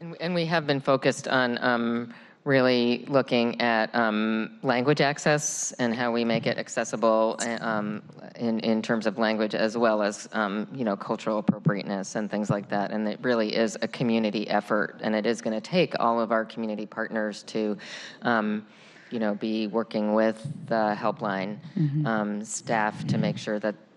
And- And we have been focused on um, really looking at um, language access and how we make it accessible um, in, in terms of language as well as, um, you know, cultural appropriateness and things like that. And it really is a community effort, and it is going to take all of our community partners to, um, you know, be working with the helpline um, staff to make sure that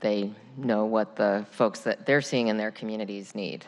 they know what the folks that they're seeing in their communities need.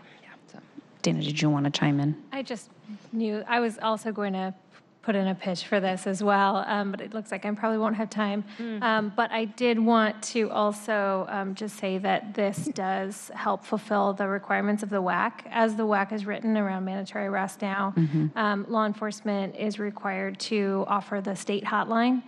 So. Dana, did you want to chime in? I just knew, I was also going to put in a pitch for this as well, um, but it looks like I probably won't have time. Um, But I did want to also um, just say that this does help fulfill the requirements of the WAC. As the WAC is written around mandatory arrest now, um, law enforcement is required to offer the state hotline.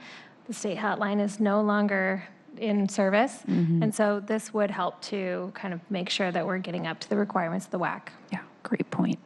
The state hotline is no longer in service, and so this would help to kind of make sure that we're getting up to the requirements of the WAC. Yeah, great point.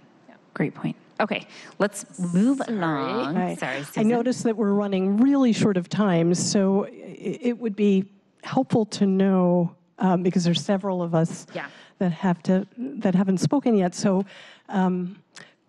Great point. Okay, let's move along. Hi. Sorry, I noticed that we're running really short of time, so it would be helpful to know, um, because there's several of us Yeah. that have to, that haven't spoken yet, so um,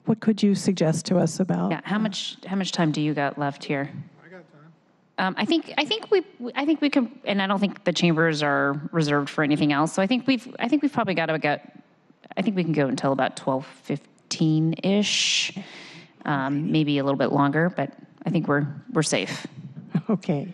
what could you suggest to us about? Yeah, how much how much time do you got left here? I got time. Um, I think I think we I think we can, and I don't think the chambers are reserved for anything else. So I think we've I think we've probably got to get. I think we can go until about twelve fifteen ish, um, maybe a little bit longer, but I think we're we're safe Okay,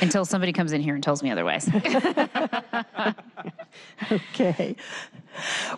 until somebody comes in here and tells me otherwise. okay.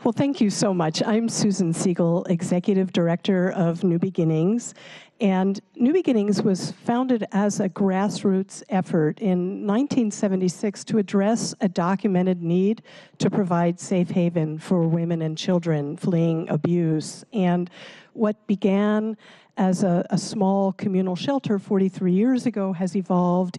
Well, thank you so much. I'm Susan Siegel, Executive Director of New Beginnings. And New Beginnings was founded as a grassroots effort in 1976 to address a documented need to provide safe haven for women and children fleeing abuse. And what began as a, a small communal shelter 43 years ago has evolved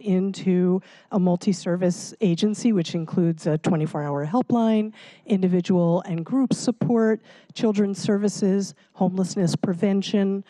into a multi service agency, which includes a 24 hour helpline, individual and group support, children's services, homelessness prevention,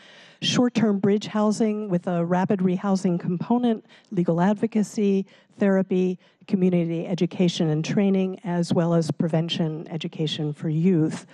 short term bridge housing with a rapid rehousing component, legal advocacy, therapy, community education and training, as well as prevention education for youth.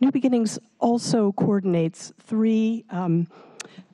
New Beginnings also coordinates three um,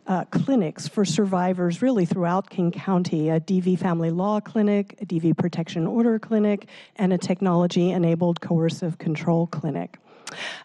uh, clinics for survivors really throughout King County a DV Family Law Clinic, a DV Protection Order Clinic, and a technology enabled coercive control clinic.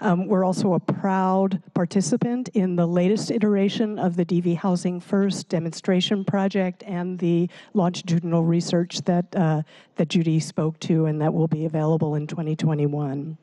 Um, we're also a proud participant in the latest iteration of the DV Housing First demonstration project and the longitudinal research that, uh, that Judy spoke to and that will be available in 2021.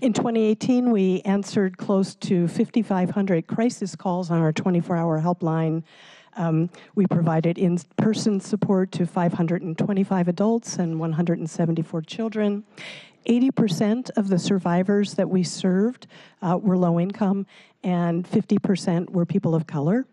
In 2018, we answered close to 5,500 crisis calls on our 24 hour helpline. Um, we provided in person support to 525 adults and 174 children. 80% of the survivors that we served uh, were low income, and 50% were people of color.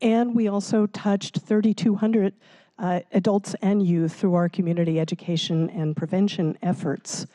And we also touched 3,200 uh, adults and youth through our community education and prevention efforts.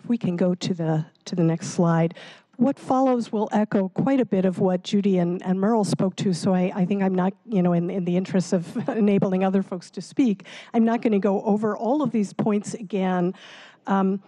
If we can go to the, to the next slide. What follows will echo quite a bit of what Judy and, and Merril spoke to, so I, I think I'm not, you know, in, in the interest of enabling other folks to speak, I'm not going to go over all of these points again. Um,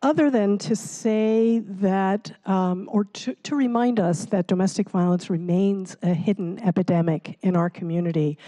other than to say that, um, or to, to remind us that domestic violence remains a hidden epidemic in our community.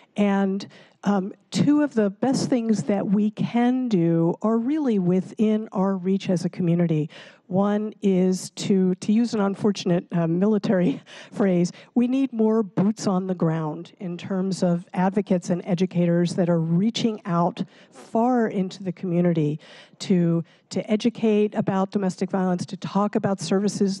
And um, two of the best things that we can do are really within our reach as a community. One is to, to use an unfortunate uh, military phrase, we need more boots on the ground in terms of advocates and educators that are reaching out far into the community to, to educate about domestic violence, to talk about services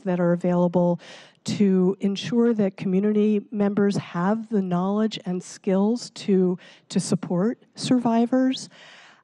that are available, to ensure that community members have the knowledge and skills to, to support survivors.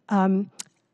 Um,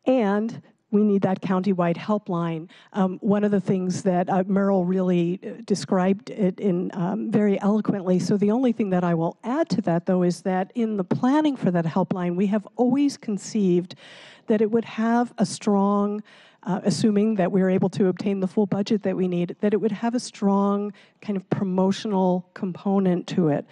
and we need that countywide helpline. Um, one of the things that uh, Merril really uh, described it in um, very eloquently. So the only thing that I will add to that, though, is that in the planning for that helpline, we have always conceived that it would have a strong uh, assuming that we're able to obtain the full budget that we need, that it would have a strong kind of promotional component to it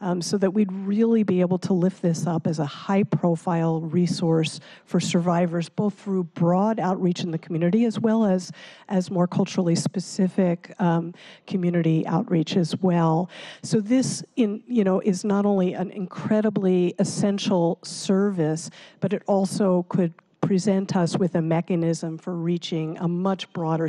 um, so that we'd really be able to lift this up as a high profile resource for survivors, both through broad outreach in the community as well as, as more culturally specific um, community outreach as well. So this in, you know, is not only an incredibly essential service, but it also could present us with a mechanism for reaching a much broader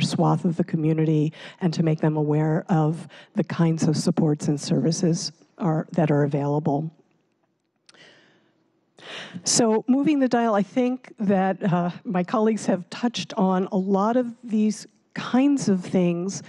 swath of the community and to make them aware of the kinds of supports and services are, that are available. So, moving the dial, I think that uh, my colleagues have touched on a lot of these kinds of things.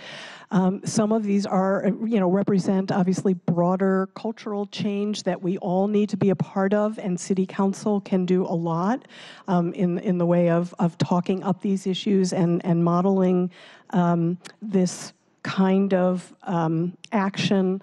Um, some of these are, you know, represent obviously broader cultural change that we all need to be a part of, and City Council can do a lot um, in in the way of of talking up these issues and and modeling um, this kind of um, action.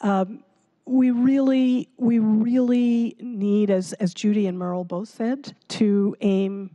Um, we really, we really need, as as Judy and Merril both said, to aim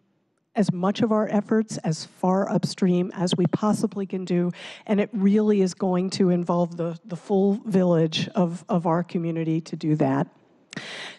as much of our efforts as far upstream as we possibly can do. And it really is going to involve the, the full village of, of our community to do that.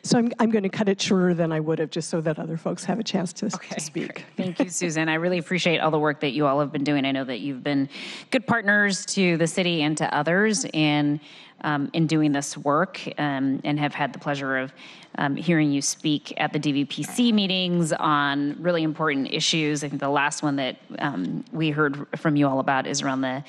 So I'm, I'm going to cut it shorter than I would have, just so that other folks have a chance to, Okay, to speak. great. Thank you, Susan. I really appreciate all the work that you all have been doing. I know that you've been good partners to the city and to others in um, in doing this work, um, and have had the pleasure of um, hearing you speak at the DVPC meetings on really important issues. I think the last one that um, we heard from you all about is around the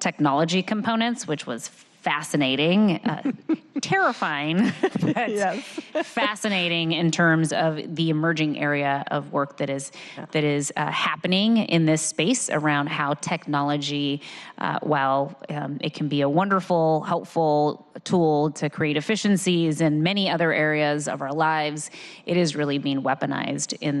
technology components, which was fascinating, uh, terrifying, but Yes. fascinating in terms of the emerging area of work that is that is uh, happening in this space around how technology, uh, while um, it can be a wonderful, helpful tool to create efficiencies in many other areas of our lives, it is really being weaponized in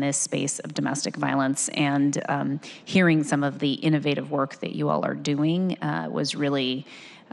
this space of domestic violence. And um, hearing some of the innovative work that you all are doing uh, was really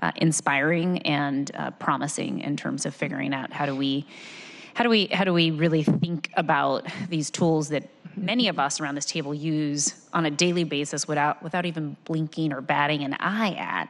uh, inspiring and uh, promising in terms of figuring out how do we how do we how do we really think about these tools that many of us around this table use on a daily basis without without even blinking or batting an eye at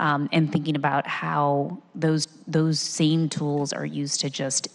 um, and thinking about how those those same tools are used to just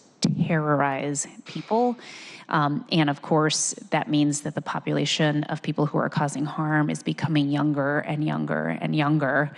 terrorize people um, and of course that means that the population of people who are causing harm is becoming younger and younger and younger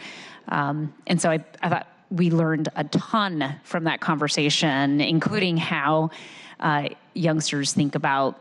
um, and so I, I thought we learned a ton from that conversation, including how uh, youngsters think about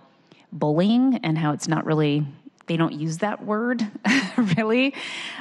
bullying and how it's not really, they don't use that word really.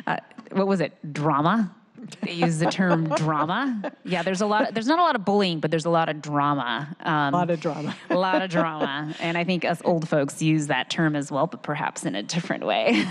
Uh, what was it? Drama. They use the term drama. Yeah, there's a lot. There's not a lot of bullying, but there's a lot of drama. Um, A lot of drama. a lot of drama. And I think us old folks use that term as well, but perhaps in a different way.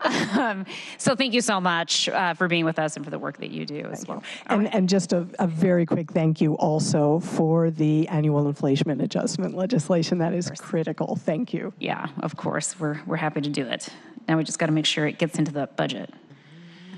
um, so thank you so much uh, for being with us and for the work that you do as well. And, and just a, a very quick thank you also for the annual inflation adjustment legislation. That is critical. Thank you. Yeah, of course. We're, we're happy to do it. Now we just got to make sure it gets into the budget.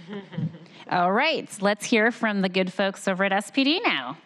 All right, let's hear from the good folks over at SPD now.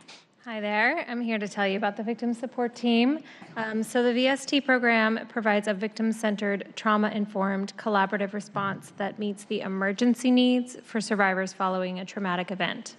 Hi there. I'm here to tell you about the Victim Support Team. Um, so, the VST program provides a victim centered, trauma informed, collaborative response that meets the emergency needs for survivors following a traumatic event.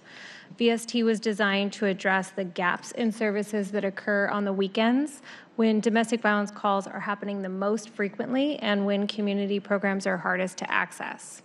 VST was designed to address the gaps in services that occur on the weekends when domestic violence calls are happening the most frequently and when community programs are hardest to access.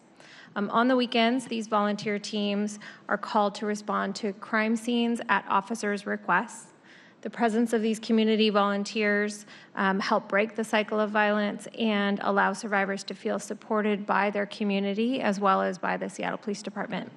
Um, on the weekends, these volunteer teams are called to respond to crime scenes at officers' requests. The presence of these community volunteers um, help break the cycle of violence and allow survivors to feel supported by their community as well as by the Seattle Police Department.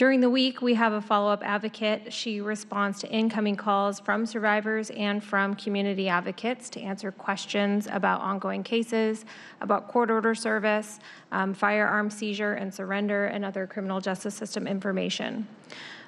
During the week, we have a follow up advocate. She responds to incoming calls from survivors and from community advocates to answer questions about ongoing cases, about court order service, um, firearm seizure and surrender, and other criminal justice system information.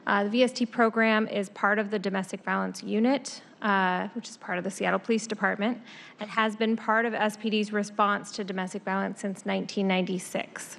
Uh, The VST program is part of the domestic violence unit, uh, which is part of the Seattle Police Department, and has been part of SPD's response to domestic violence since 1996.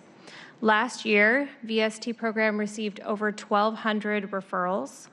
Last year, VST program received over 1,200 referrals.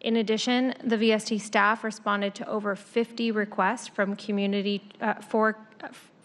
In addition, the VST staff responded to over 50 requests from community uh, for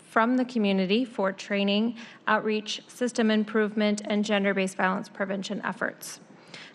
from the community for training, outreach, system improvement, and gender-based violence prevention efforts.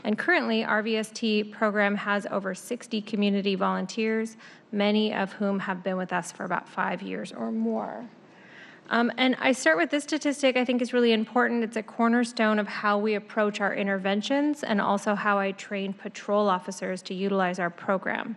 And currently, our VST program has over 60 community volunteers, many of whom have been with us for about five years or more. Um, and I start with this statistic, I think is really important. It's a cornerstone of how we approach our interventions and also how I train patrol officers to utilize our program.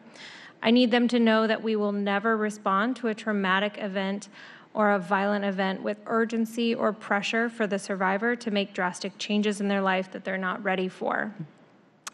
I need them to know that we will never respond to a traumatic event or a violent event with urgency or pressure for the survivor to make drastic changes in their life that they're not ready for.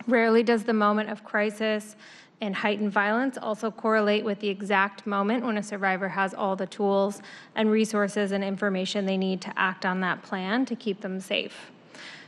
Rarely does the moment of crisis and heightened violence also correlate with the exact moment when a survivor has all the tools and resources and information they need to act on that plan to keep them safe.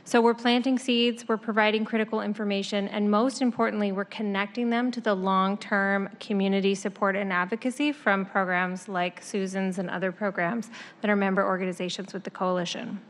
So we're planting seeds, we're providing critical information, and most importantly, we're connecting them to the long-term community support and advocacy from programs like Susan's and other programs that are member organizations with the coalition.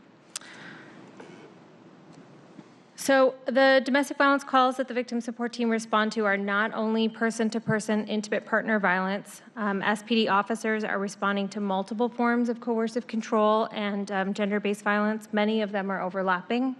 So the domestic violence calls that the victim support team respond to are not only person-to-person intimate partner violence. Um, SPD officers are responding to multiple forms of coercive control and um, gender-based violence. Many of them are overlapping.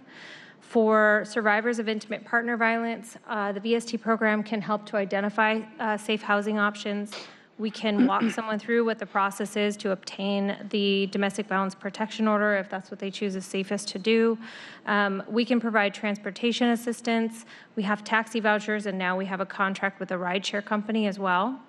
For survivors of intimate partner violence, uh, the VST program can help to identify uh, safe housing options, we can walk someone through what the process is to obtain the domestic violence protection order if that's what they choose is safest to do. Um, we can provide transportation assistance. We have taxi vouchers, and now we have a contract with a rideshare company as well.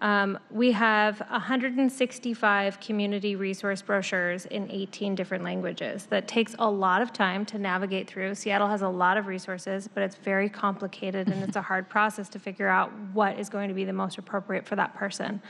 Um, we have 165 community resource brochures in 18 different languages. That takes a lot of time to navigate through. Seattle has a lot of resources, but it's very complicated and it's a hard process to figure out what is going to be the most appropriate for that person.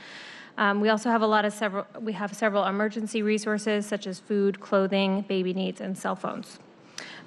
Um, we also have a lot of several, we have several emergency resources such as food, clothing, baby needs, and cell phones.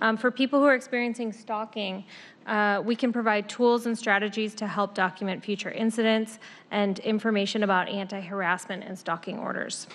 Um, for people who are experiencing stalking, uh, we can provide tools and strategies to help document future incidents and information about anti-harassment and stalking orders.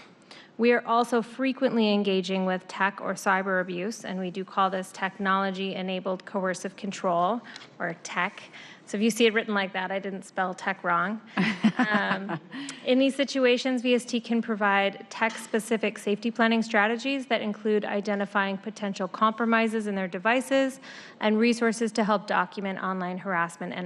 We are also frequently engaging with tech or cyber abuse, and we do call this technology-enabled coercive control, or TEC. So if you see it written like that, I didn't spell tech wrong. Um, in these situations, VST can provide tech-specific safety planning strategies that include identifying potential compromises in their devices and resources to help document online harassment and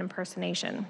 impersonation.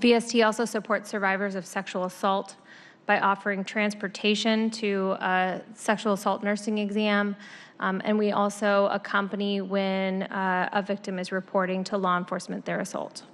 VST also supports survivors of sexual assault by offering transportation to a sexual assault nursing exam, um, and we also accompany when uh, a victim is reporting to law enforcement their assault.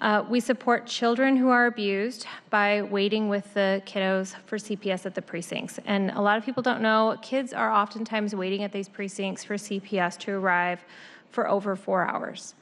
Uh, we support children who are abused by waiting with the kiddos for CPS at the precincts. And a lot of people don't know, kids are oftentimes waiting at these precincts for CPS to arrive for over four hours.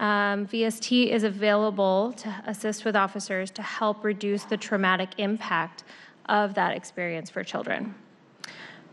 Um, VST is available to assist with officers to help reduce the traumatic impact of that experience for children.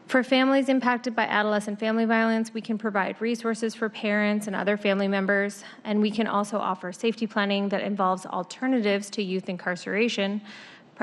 For families impacted by adolescent family violence, we can provide resources for parents and other family members, and we can also offer safety planning that involves alternatives to youth incarceration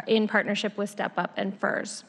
in partnership with Step Up and FIRS.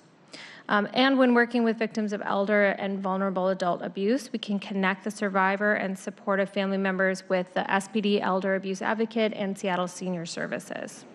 Um, and when working with victims of elder and vulnerable adult abuse, we can connect the survivor and supportive family members with the SPD Elder Abuse Advocate and Seattle Senior Services.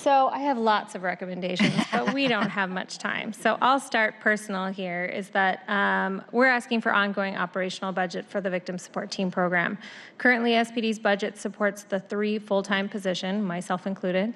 So I have lots of recommendations, but we don't have much time. So I'll start personal here is that um, we're asking for ongoing operational budget for the Victim Support Team program. Currently, SPD's budget supports the three full-time position, myself included.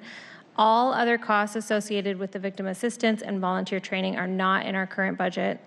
All other costs associated with the victim assistance and volunteer training are not in our current budget.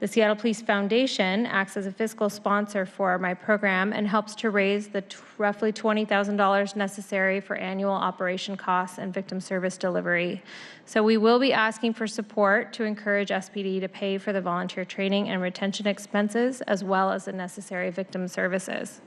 The Seattle Police Foundation acts as a fiscal sponsor for my program and helps to raise the roughly $20,000 necessary for annual operation costs and victim service delivery. So we will be asking for support to encourage SPD to pay for the volunteer training and retention expenses as well as the necessary victim services.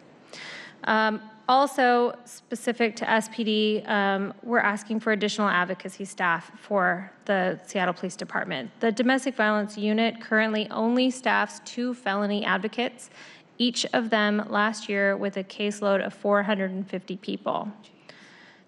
Um, also, specific to SPD, um, we're asking for additional advocacy staff for the Seattle Police Department. The domestic violence unit currently only staffs two felony advocates each of them last year with a caseload of 450 people.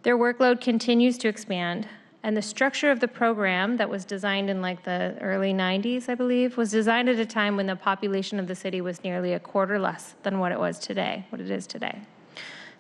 Their workload continues to expand, and the structure of the program that was designed in like the early 90s, I believe, was designed at a time when the population of the city was nearly a quarter less than what it was today, what it is today.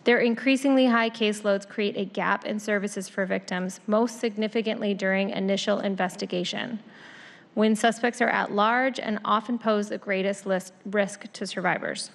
Their increasingly high caseloads create a gap in services for victims, most significantly during initial investigation, when suspects are at large and often pose the greatest risk to survivors.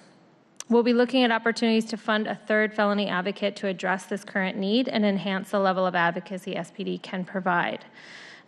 We'll be looking at opportunities to fund a third felony advocate to address this current need and enhance the level of advocacy SPD can provide.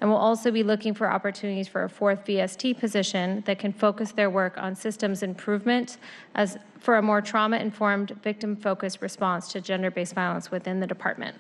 And we'll also be looking for opportunities for a fourth VST position that can focus their work on systems improvement as for a more trauma-informed, victim-focused response to gender-based violence within the department.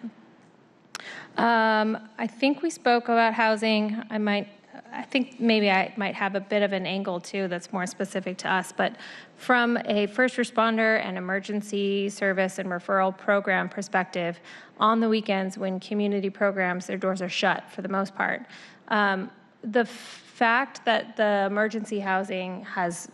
Um, I think we spoke about housing. I might I think maybe I might have a bit of an angle too that's more specific to us, but from a first responder and emergency service and referral program perspective, on the weekends when community programs, their doors are shut for the most part, um, the fact that the emergency housing has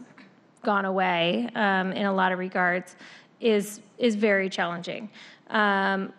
gone away um, in a lot of regards is is very challenging. Um,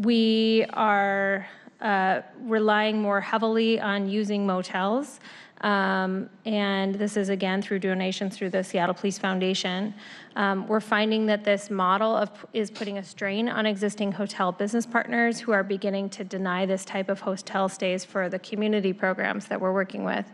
we are uh, relying more heavily on using motels. Um, and this is again through donations through the Seattle Police Foundation. Um, we're finding that this model of, is putting a strain on existing hotel business partners who are beginning to deny this type of hotel stays for the community programs that we're working with.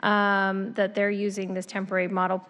Um, that they're using this temporary model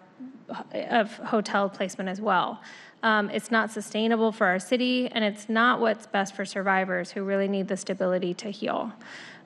of hotel placement as well. Um, it's not sustainable for our city, and it's not what's best for survivors who really need the stability to heal.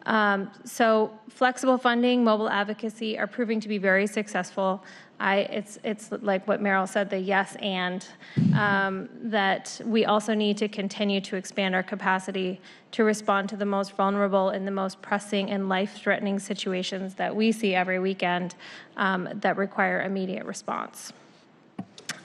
Um, so flexible funding, mobile advocacy are proving to be very successful. I, it's, it's like what Merril said, the yes and, um, that we also need to continue to expand our capacity to respond to the most vulnerable and the most pressing and life-threatening situations that we see every weekend um, that require immediate response.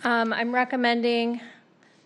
Um, I'm recommending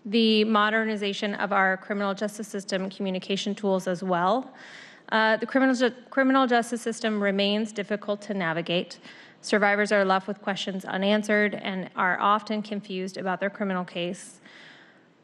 the modernization of our criminal justice system communication tools as well. Uh, the criminal, ju- criminal justice system remains difficult to navigate. Survivors are left with questions unanswered and are often confused about their criminal case.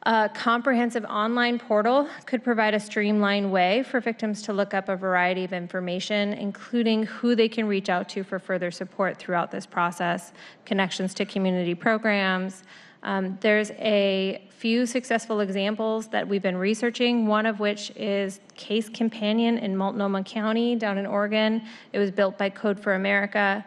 A comprehensive online portal could provide a streamlined way for victims to look up a variety of information, including who they can reach out to for further support throughout this process, connections to community programs. Um, there's a few successful examples that we've been researching, one of which is Case Companion in Multnomah County down in Oregon. It was built by Code for America.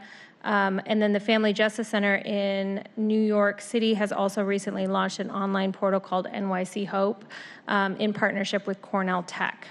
Um, and then the Family Justice Center in New York City has also recently launched an online portal called NYC Hope um, in partnership with Cornell Tech.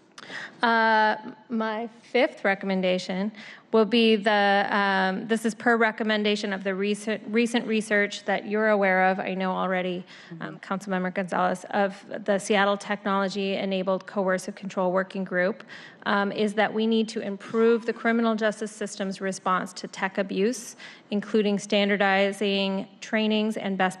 Uh, my fifth recommendation will be the, um, this is per recommendation of the recent, recent research that you're aware of, I know already, um, Councilmember Gonzalez, of the Seattle Technology Enabled Coercive Control Working Group, um, is that we need to improve the criminal justice system's response to tech abuse, including standardizing trainings and best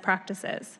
practices.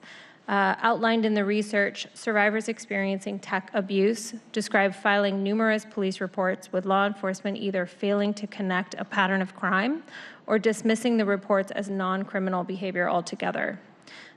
Uh, outlined in the research, survivors experiencing tech abuse describe filing numerous police reports with law enforcement either failing to connect a pattern of crime or dismissing the reports as non criminal behavior altogether.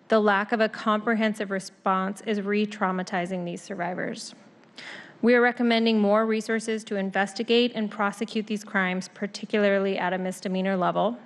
The lack of a comprehensive response is re traumatizing these survivors. We are recommending more resources to investigate and prosecute these crimes, particularly at a misdemeanor level.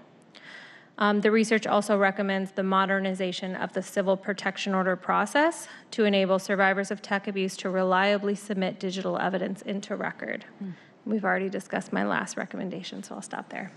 Um, the research also recommends the modernization of the civil protection order process to enable survivors of tech abuse to reliably submit digital evidence into record. Mm. We've already discussed my last recommendation, so I'll stop there.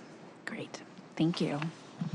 Great. Thank you.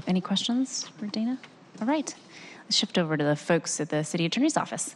Any questions for Dana? All right. Let's shift over to the folks at the City Attorney's Office.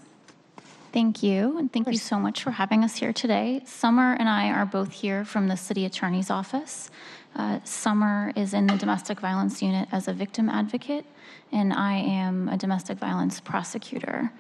Thank you, and thank you so much for having us here today. Summer and I are both here from the City Attorney's Office. Uh, Summer is in the domestic violence unit as a victim advocate, and I am a domestic violence prosecutor.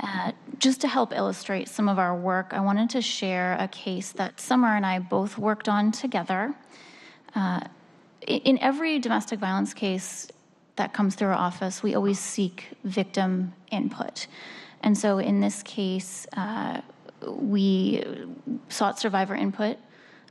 Uh, just to help illustrate some of our work, I wanted to share a case that Summer and I both worked on together. Uh, in every domestic violence case that comes through our office, we always seek victim input. And so in this case, uh, we sought survivor input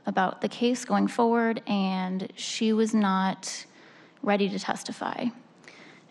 about the case going forward, and she was not ready to testify.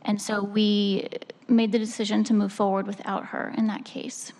And so we made the decision to move forward without her in that case.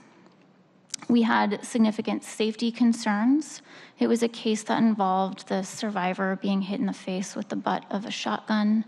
We had significant safety concerns. It was a case that involved the survivor being hit in the face with the butt of a shotgun.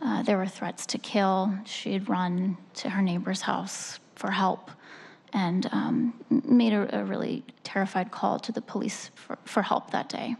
Uh, there were threats to kill. She had run to her neighbor's house for help and um, made a, a really terrified call to the police for, for help that day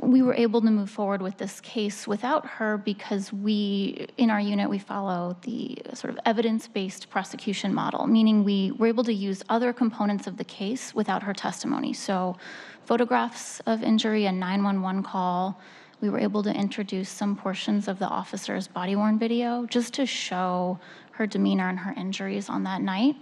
we were able to move forward with this case without her because we, in our unit, we follow the sort of evidence-based prosecution model, meaning we were able to use other components of the case without her testimony. So photographs of injury, a 911 call, we were able to introduce some portions of the officer's body-worn video just to show her demeanor and her injuries on that night.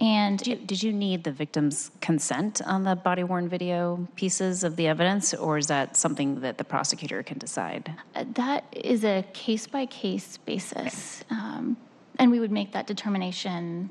And Did you, did you need the victim's consent on the body worn video pieces of the evidence, or is that something that the prosecutor can decide? Uh, That is a case-by-case basis. Um, And we would make that determination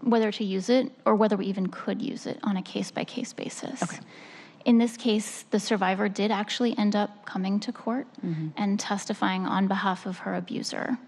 whether to use it or whether we even could use it on a case-by-case basis. In this case, the survivor did actually end up coming to court and testifying on behalf of her abuser.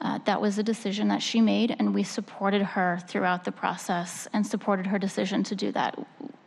Uh, That was a decision that she made, and we supported her throughout the process and supported her decision to do that.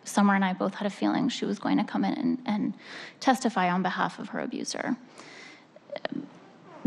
Summer and I both had a feeling she was going to come in and- and testify on behalf of her abuser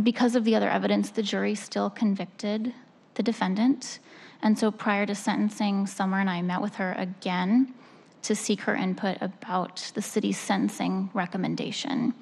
because of the other evidence, the jury still convicted the defendant. And so prior to sentencing, Summer and I met with her again to seek her input about the city's sentencing recommendation.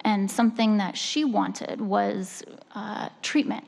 And something that she wanted was uh, treatment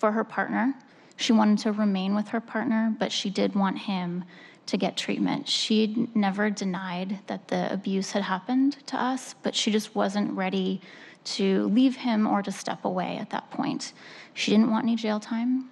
for her partner. She wanted to remain with her partner, but she did want him to get treatment. She never denied that the abuse had happened to us, but she just wasn't ready to leave him or to step away at that point. She didn't want any jail time.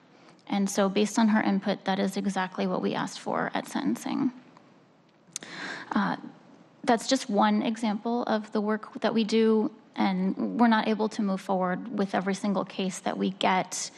And so, based on her input, that is exactly what we asked for at sentencing. Uh, That's just one example of the work that we do, and we're not able to move forward with every single case that we get.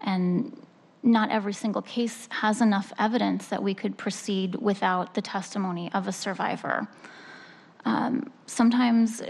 And not every single case has enough evidence that we could proceed without the testimony of a survivor. Um, Sometimes,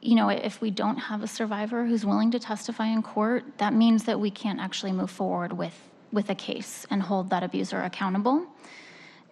you know, if we don't have a survivor who's willing to testify in court, that means that we can't actually move forward with, with a case and hold that abuser accountable.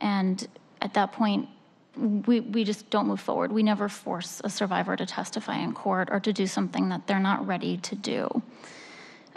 And at that point, we, we just don't move forward. We never force a survivor to testify in court or to do something that they're not ready to do.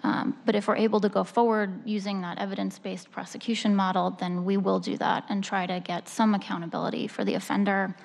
Um, But if we're able to go forward using that evidence-based prosecution model, then we will do that and try to get some accountability for the offender.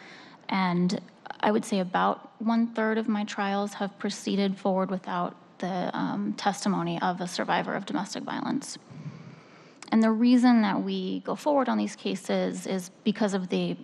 And I would say about one-third of my trials have proceeded forward without the um, testimony of a survivor of domestic violence. And the reason that we go forward on these cases is because of the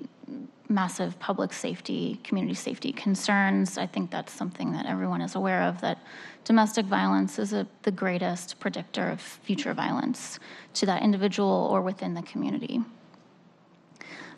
massive public safety, community safety concerns. I think that's something that everyone is aware of, that domestic violence is a, the greatest predictor of future violence to that individual or within the community.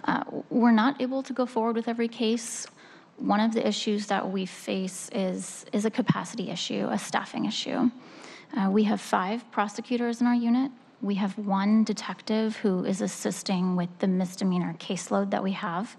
Uh, We're not able to go forward with every case. One of the issues that we face is, is a capacity issue, a staffing issue. Uh, We have five prosecutors in our unit. We have one detective who is assisting with the misdemeanor caseload that we have.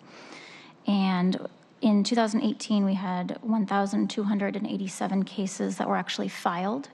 And in 2018, we had 1,287 cases that were actually filed.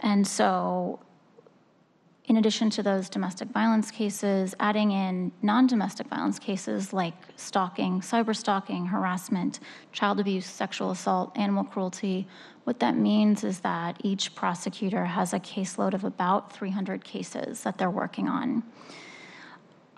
And so in addition to those domestic violence cases, adding in non-domestic violence cases like stalking, cyber stalking, harassment, child abuse, sexual assault, animal cruelty, what that means is that each prosecutor has a caseload of about 300 cases that they're working on.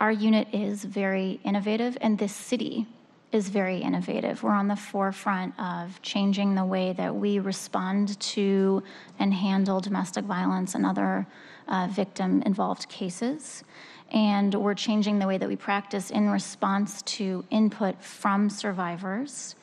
Our unit is very innovative, and this city is very innovative. We're on the forefront of changing the way that we respond to and handle domestic violence and other uh, victim-involved cases. And we're changing the way that we practice in response to input from survivors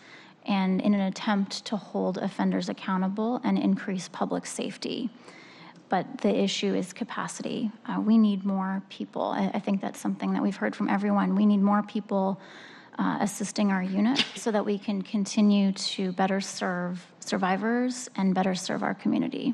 and in an attempt to hold offenders accountable and increase public safety. But the issue is capacity. Uh, we need more people. I, I think that's something that we've heard from everyone. We need more people uh, assisting our unit so that we can continue to better serve survivors and better serve our community.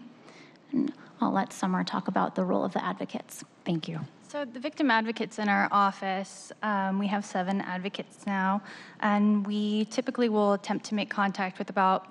And I'll let Summer talk about the role of the advocates. Thank you. So the victim advocates in our office, um, we have seven advocates now, and we typically will attempt to make contact with about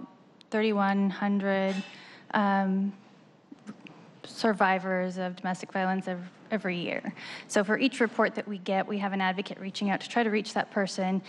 3,100 um, survivors of domestic violence ev- every year. So for each report that we get, we have an advocate reaching out to try to reach that person.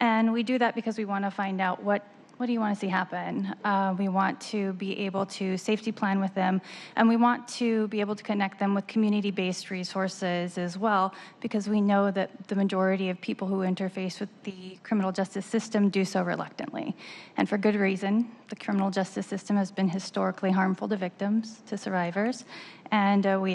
And we do that because we want to find out what what do you want to see happen? Uh, we want to be able to safety plan with them, and we want to be able to connect them with community-based resources as well, because we know that the majority of people who interface with the criminal justice system do so reluctantly, and for good reason. The criminal justice system has been historically harmful to victims, to survivors, and uh, we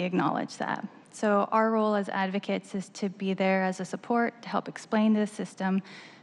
acknowledge that. So our role as advocates is to be there as a support to help explain this system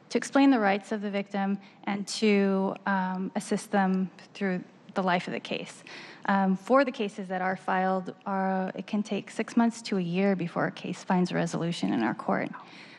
to explain the rights of the victim and to um, assist them through the life of the case. Um, for the cases that are filed, are, it can take six months to a year before a case finds a resolution in our court.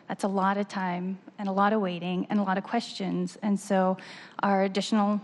That's a lot of time and a lot of waiting and a lot of questions. And so our additional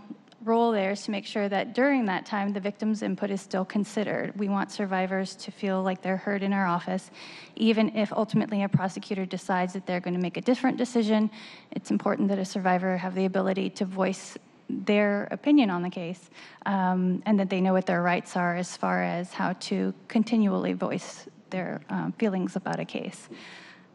role there is to make sure that during that time the victim's input is still considered. We want survivors to feel like they're heard in our office, even if ultimately a prosecutor decides that they're going to make a different decision. It's important that a survivor have the ability to voice their opinion on the case um, and that they know what their rights are as far as how to continually voice their um, feelings about a case.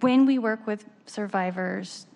When we work with survivors,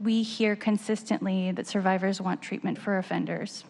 we hear consistently that survivors want treatment for offenders.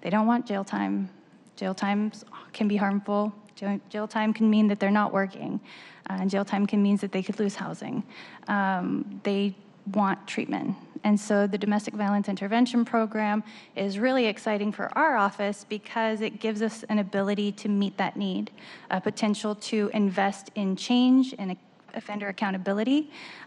They don't want jail time. Jail times can be harmful. Jail, jail time can mean that they're not working. Uh, and jail time can mean that they could lose housing. Um, they want treatment. And so the domestic violence intervention program is really exciting for our office because it gives us an ability to meet that need, a potential to invest in change and offender accountability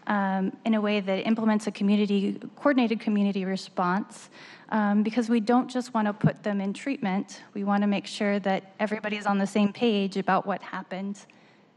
um, in a way that implements a community coordinated community response um, because we don't just want to put them in treatment. We want to make sure that everybody's on the same page about what happened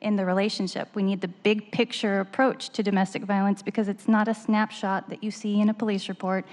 in the relationship. We need the big picture approach to domestic violence because it's not a snapshot that you see in a police report.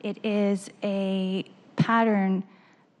It is a pattern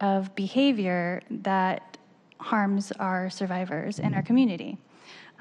of behavior that harms our survivors and our community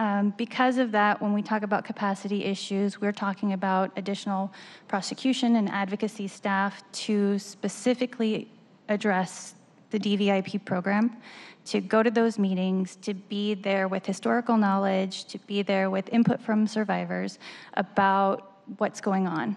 um, because of that, when we talk about capacity issues, we're talking about additional prosecution and advocacy staff to specifically address the DVIP program, to go to those meetings, to be there with historical knowledge, to be there with input from survivors about what's going on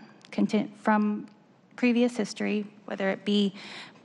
from previous history, whether it be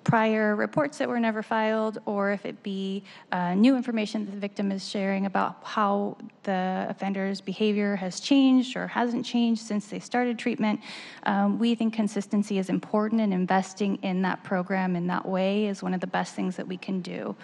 prior reports that were never filed, or if it be uh, new information that the victim is sharing about how the offender's behavior has changed or hasn't changed since they started treatment. Um, we think consistency is important, and investing in that program in that way is one of the best things that we can do.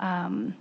Um,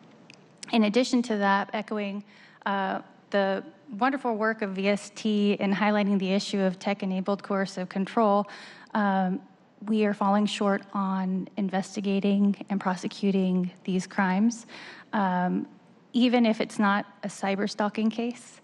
in addition to that, echoing uh, the wonderful work of VST in highlighting the issue of tech enabled coercive control. Um, we are falling short on investigating and prosecuting these crimes. Um, even if it's not a cyber stalking case,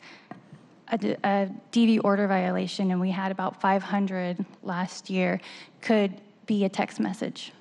a, a DV order violation, and we had about 500 last year, could be a text message.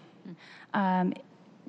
Um,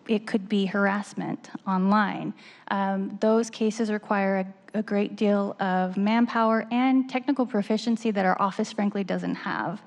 it could be harassment online. Um, those cases require a, a, great deal of manpower and technical proficiency that our office, frankly, doesn't have.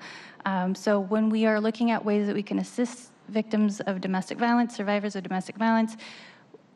Um, so when we are looking at ways that we can assist victims of domestic violence, survivors of domestic violence,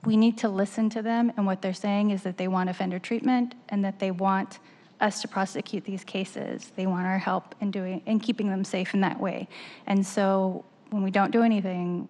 we need to listen to them, and what they're saying is that they want offender treatment and that they want us to prosecute these cases. They want our help in doing in keeping them safe in that way. And so when we don't do anything,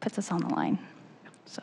puts us on the line. So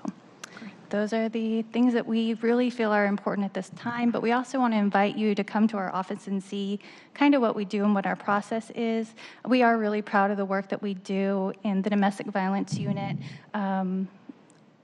those are the things that we really feel are important at this time, but we also want to invite you to come to our office and see kind of what we do and what our process is. We are really proud of the work that we do in the domestic violence unit. Um,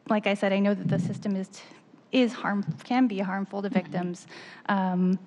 like I said, I know that the system is is harm can be harmful to victims. Um,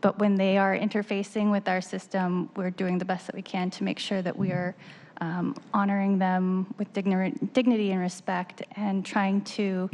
but when they are interfacing with our system, we're doing the best that we can to make sure that we are um, honoring them with dignity and respect and trying to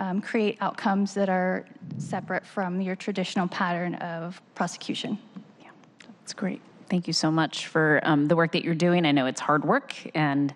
um, create outcomes that are separate from your traditional pattern of prosecution. Yeah, that's great. Thank you so much for um, the work that you're doing. I know it's hard work, and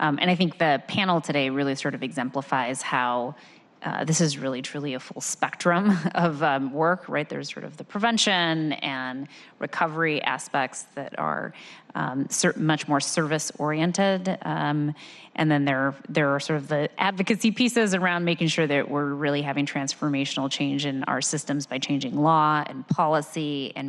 um, and I think the panel today really sort of exemplifies how uh, this is really truly a full spectrum of um, work, right? There's sort of the prevention and recovery aspects that are um, much more service oriented. Um, and then there, there are sort of the advocacy pieces around making sure that we're really having transformational change in our systems by changing law and policy and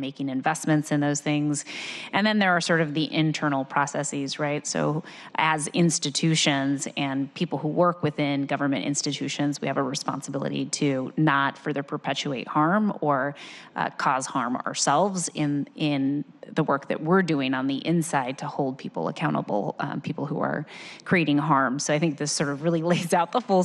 making investments in those things. And then there are sort of the internal processes, right? So as institutions and people who work within government institutions, we have a responsibility to not further perpetuate harm or uh, cause harm ourselves in in the work that we're doing on the inside to hold people accountable, um, people who are creating harm. So I think this sort of really lays out the full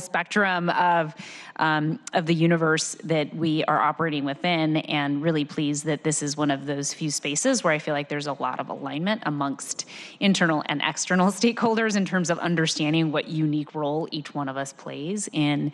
spectrum of um, of the universe that we are operating within, and really pleased that this is one of those few spaces where I feel like there's a lot of alignment amongst internal and external stakeholders in terms of understanding what unique role each one of us plays in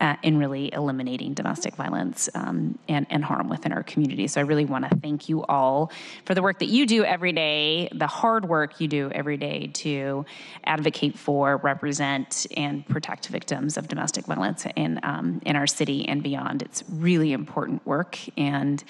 uh, in really eliminating domestic violence um, and, and harm within our community. So I really want to thank you all for the work that you do every day, the hard work you do every day to advocate for, represent, and protect victims of domestic violence in um, in our city and beyond. It's really important work, and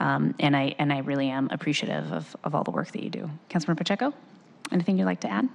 um, and I and I really am appreciative of, of all the work that you do. Councilmember Pacheco, anything you'd like to add?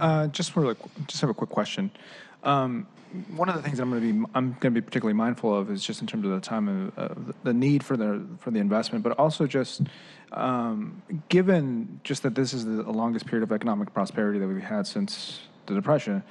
Uh, just really, just have a quick question. Um, one of the things that I'm going to be I'm going to be particularly mindful of is just in terms of the time of, of the need for the for the investment, but also just um, given just that this is the longest period of economic prosperity that we've had since the depression.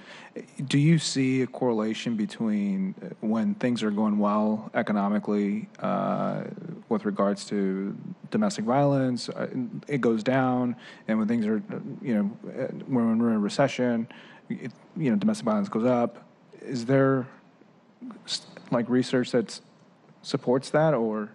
Do you see a correlation between uh, when things are going well economically uh, with regards to domestic violence, uh, it goes down, and when things are, you know, when we're in recession, it, you know, domestic violence goes up? Is there like research that supports that, or?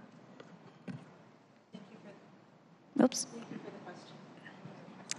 Oops.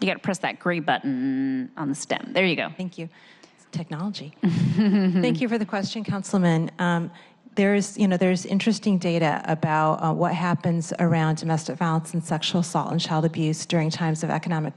You got to press that gray button on the stem. There you go. Thank you. It's technology. Thank you for the question, Councilman. Um, there's, you know, there's interesting data about uh, what happens around domestic violence and sexual assault and child abuse during times of economic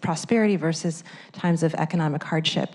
prosperity versus times of economic hardship.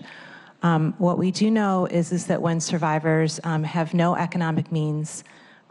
Um, what we do know is, is that when survivors um, have no economic means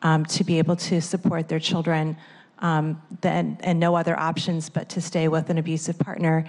um, to be able to support their children, um, then, and no other options but to stay with an abusive partner,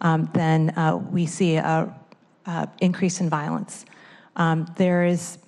um, then uh, we see a, a, increase in violence. Um, there is,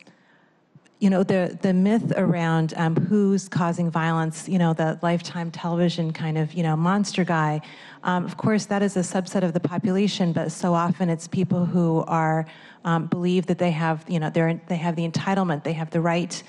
you know, the, the myth around um, who's causing violence, you know, the lifetime television kind of, you know, monster guy. Um, of course, that is a subset of the population, but so often it's people who are um, believe that they have, you know, they they have the entitlement, they have the right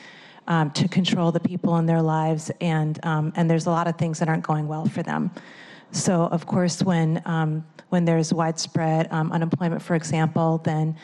um, to control the people in their lives, and um, and there's a lot of things that aren't going well for them. So, of course, when um, when there's widespread um, unemployment, for example, then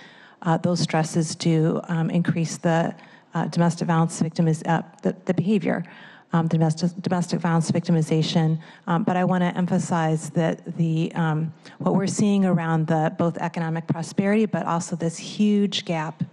uh, those stresses do increase the uh, domestic violence victim is uh, the, the behavior. Um, domestic, domestic violence victimization. Um, but I want to emphasize that the um, what we're seeing around the both economic prosperity, but also this huge gap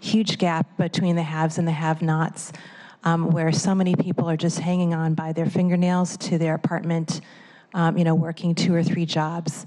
huge gap between the haves and the have nots, um, where so many people are just hanging on by their fingernails to their apartment, um, you know, working two or three jobs.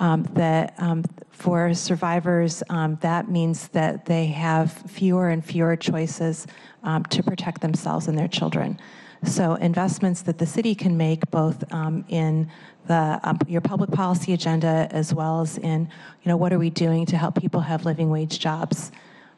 Um, that um, for survivors, um, that means that they have fewer and fewer choices um, to protect themselves and their children. So investments that the city can make, both in the um, your public policy agenda as well as in you know what are we doing to help people have living wage jobs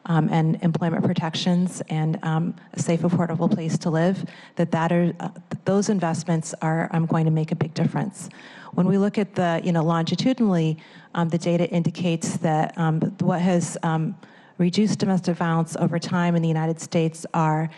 um, and employment protections and um, a safe, affordable place to live, that, that are, uh, those investments are um, going to make a big difference. When we look at the, you know, longitudinally, um, the data indicates that um, what has um, reduced domestic violence over time in the United States are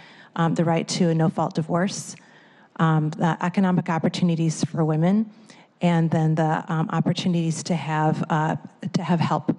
the right to a no-fault divorce, the economic opportunities for women, and then the opportunities to have uh, to have help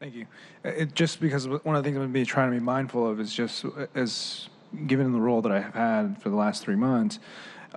Thank you. Uh, it, just because one of the things I'm going to be trying to be mindful of is just uh, as given the role that I have had for the last three months,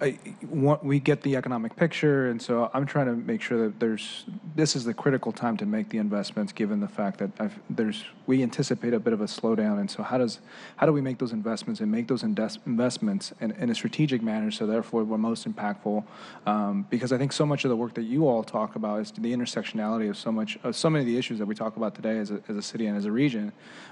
I, we get the economic picture, and so I'm trying to make sure that there's, this is the critical time to make the investments, given the fact that I've, there's, we anticipate a bit of a slowdown, and so how does, how do we make those investments and make those investments in, in a strategic manner, so therefore we're most impactful? Um, because I think so much of the work that you all talk about is the intersectionality of so much, of so many of the issues that we talk about today as a, as a city and as a region,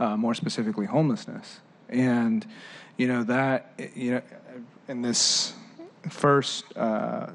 uh, more specifically homelessness. And, you know, that, you know, in this first uh,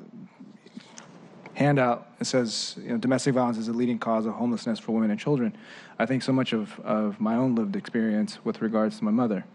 handout, it says, you know, domestic violence is a leading cause of homelessness for women and children. I think so much of, of my own lived experience with regards to my mother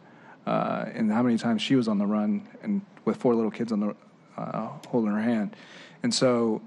uh, and how many times she was on the run and with four little kids on the uh, holding her hand. And so,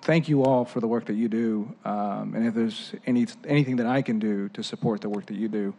thank you all for the work that you do. Um, and if there's any anything that I can do to support the work that you do,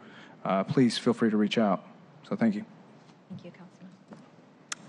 uh, please feel free to reach out. So, thank you. Thank you.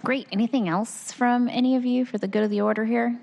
Great. Anything else from any of you for the good of the order here?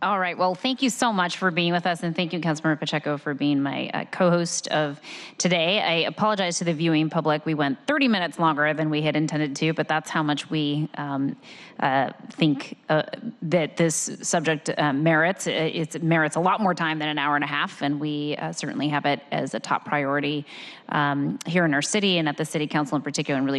All right. Well, thank you so much for being with us, and thank you, Councilmember Pacheco, for being my uh, co-host of today. I apologize to the viewing public. We went 30 minutes longer than we had intended to, but that's how much we um, uh, think uh, that this subject uh, merits. It merits a lot more time than an hour and a half, and we uh, certainly have it as a top priority um, here in our city and at the City Council in particular, and really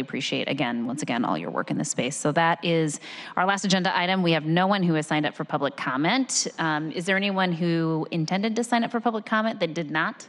appreciate, again, once again, all your work in this space. So that is our last agenda item. We have no one who has signed up for public comment. Um, is there anyone who intended to sign up for public comment that did not?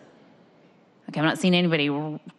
Okay, I'm not seeing anybody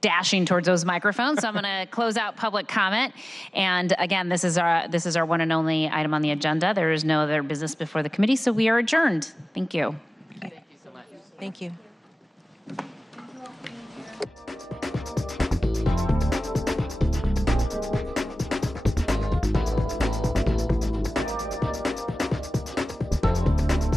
dashing towards those microphones, so I'm going to close out public comment. And again, this is our this is our one and only item on the agenda. There is no other business before the committee, so we are adjourned. Thank you. Thank you so much. Thank you.